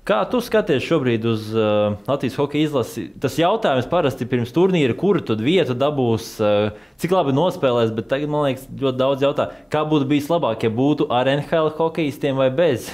Kā tu skaties šobrīd uz uh, Latvijas hokeja izlasi? Tas jautājums parasti pirms turnīra, kuru tad vietu dabūs, uh, cik labi nospēlēs, bet tagad man liekas, ļoti daudz jautā, kā būtu bijis labāk, ja būtu ar NHL hokeistiem vai bez?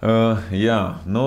Uh, jā, nu,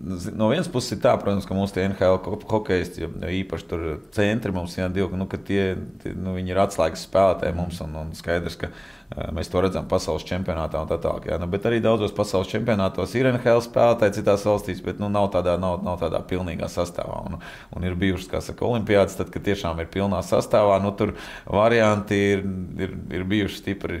no vienas puses ir tā, protams, ka tie NHL hokeisti, jo īpaši tur centri mums ir divi, nu, ka tie, tie nu, ir atslēgas spēlētāji mums un, un skaidrs, ka Mēs to redzam pasaules čempionātā un tā tālāk. Nu, bet arī daudzos pasaules čempionātos ir NHL spēlētāji citās valstīs, bet nu, nav, tādā, nav, nav tādā pilnīgā sastāvā. Un, un ir bijušas, kā saka, olimpiādas, tad, kad tiešām ir pilnā sastāvā, nu, tur varianti ir, ir, ir bijuši stipri,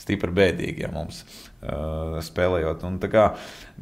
stipri bēdīgi ja, mums uh, spēlējot. Un, kā,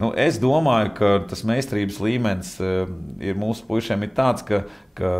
nu, es domāju, ka tas meistarības līmenis uh, ir mūsu puišiem ir tāds, ka, ka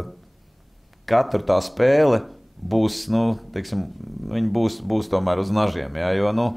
katra tā spēle būs, nu, teiksim, viņi būs, būs tomēr uz nažiem. Jā, jo, nu,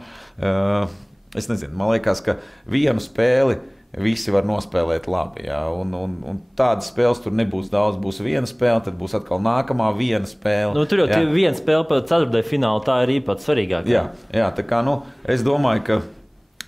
es nezinu, man liekas, ka vienu spēli visi var nospēlēt labi. Jā, un, un, un tādas spēles tur nebūs daudz. Būs viena spēle, tad būs atkal nākamā viena spēle. Nu, tur jau ir viena spēle pēc ceturtajā fināla. Tā ir īpaši svarīgākā. Jā, jā, tā kā nu, es domāju, ka.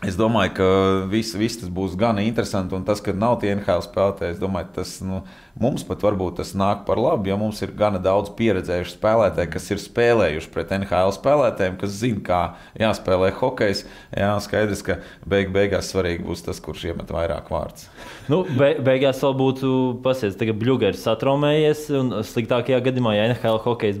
Es domāju, ka viss, viss tas būs gan interesanti, un tas, ka nav tie NHL spēlētāji, es domāju, tas nu, Mums pat varbūt tas nāk par labu, jo mums ir gana daudz pieredzējuši spēlētāji, kas ir spēlējuši pret NHL spēlētājiem, kas zina, kā jāspēlē hokejs. Jā, skaidrs, ka beig beigās svarīgi būs tas, kurš iemet vairāk vārdus. Nu, be beigās vēl būtu pasies, tagad Bluegers satraumējies, un sliktākajā gadījumā, ja NHL hokejs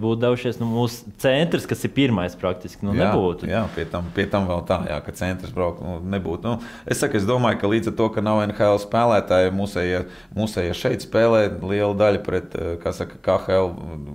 būtu devušies, nu, mūsu centrs, kas ir pirmais praktiski, nu, jā, nebūtu. Jā, pie tam, pie tam vēl tā, jā, ka centrs braukt, nu, nebūtu. Nu, es, saku, es domāju, ka līdz ar to, ka nav NHL spēlētāji, mūsējie, mūsējie šeit spēlē, liela daļa pret eh, saka, KHL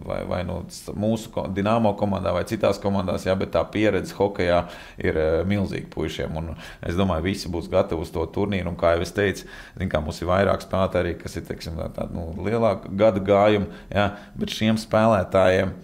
vai, vai nu, mūsu Dienāmo komandā vai citās komandās, jā, bet tā pieredze hokeja ir eh, milzīga puišiem. Un es domāju, visi būs gatavi uz to turnīru. Un, kā jau es teicu, zin, mums ir vairāk spēlētāji, kas ir teiksim, tādi nu, lielāki gada gājumi, jā, bet šiem spēlētājiem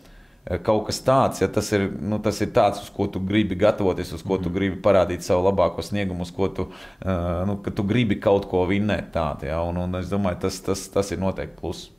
kaut kas tāds, ja tas ir, nu, tas ir tāds, uz ko tu gribi gatavoties, uz ko tu mhm. gribi parādīt savu labāko sniegumu, uz ko tu, uh, nu, tu gribi kaut ko vinnēt. Tādu, ja? un, un es domāju, tas, tas, tas ir noteikti pluss.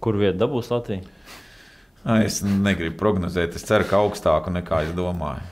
Kur vieta dabūs Latvija? Es negribu prognozēt. Es ceru, ka augstāku nekā es domāju.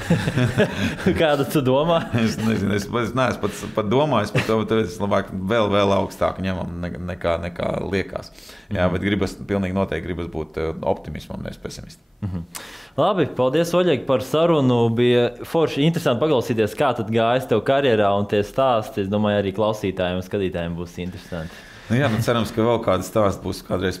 Kādu tu domā? es nezinu, es, es neesmu pat, pat domājis par to, bet es labāk vēl, vēl augstāk ņemam nekā, nekā liekas. Jā, mhm. bet gribas, pilnīgi noteikti gribas būt eh, optimismam, nevis pesimistam. Mm -hmm. Labi, paldies, Oļeg, par sarunu. Bija forši interesanti paklausīties, kā tad gājas tev karjerā un tie stāsti. Es domāju, arī klausītājiem un skatītājiem būs interesanti. Nu, jā, nu cerams, ka vēl kāda stāsta būs kādreiz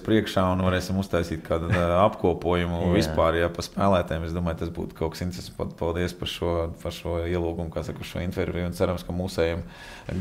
priekšā un varēsim uztaisīt kādu apkopojumu jā. vispār jā, par spēlētājiem. Es domāju, tas būtu kaut kas interesants. Paldies par šo, par šo ielūgumu, kā saka, šo interviju. Un cerams, ka mūsējiem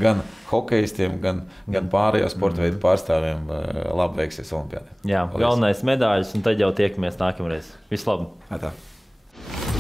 gan hokeistiem, gan, gan pārējo sporta veidu pārstāvjiem labi veiksies Olimpijādē. Jā, Paldies. galvenais medaļas, un tad jau tiekamies nākamreiz. Vislabāk!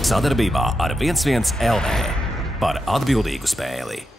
Sadarbībā ar 11 LV par atbildīgu spēli.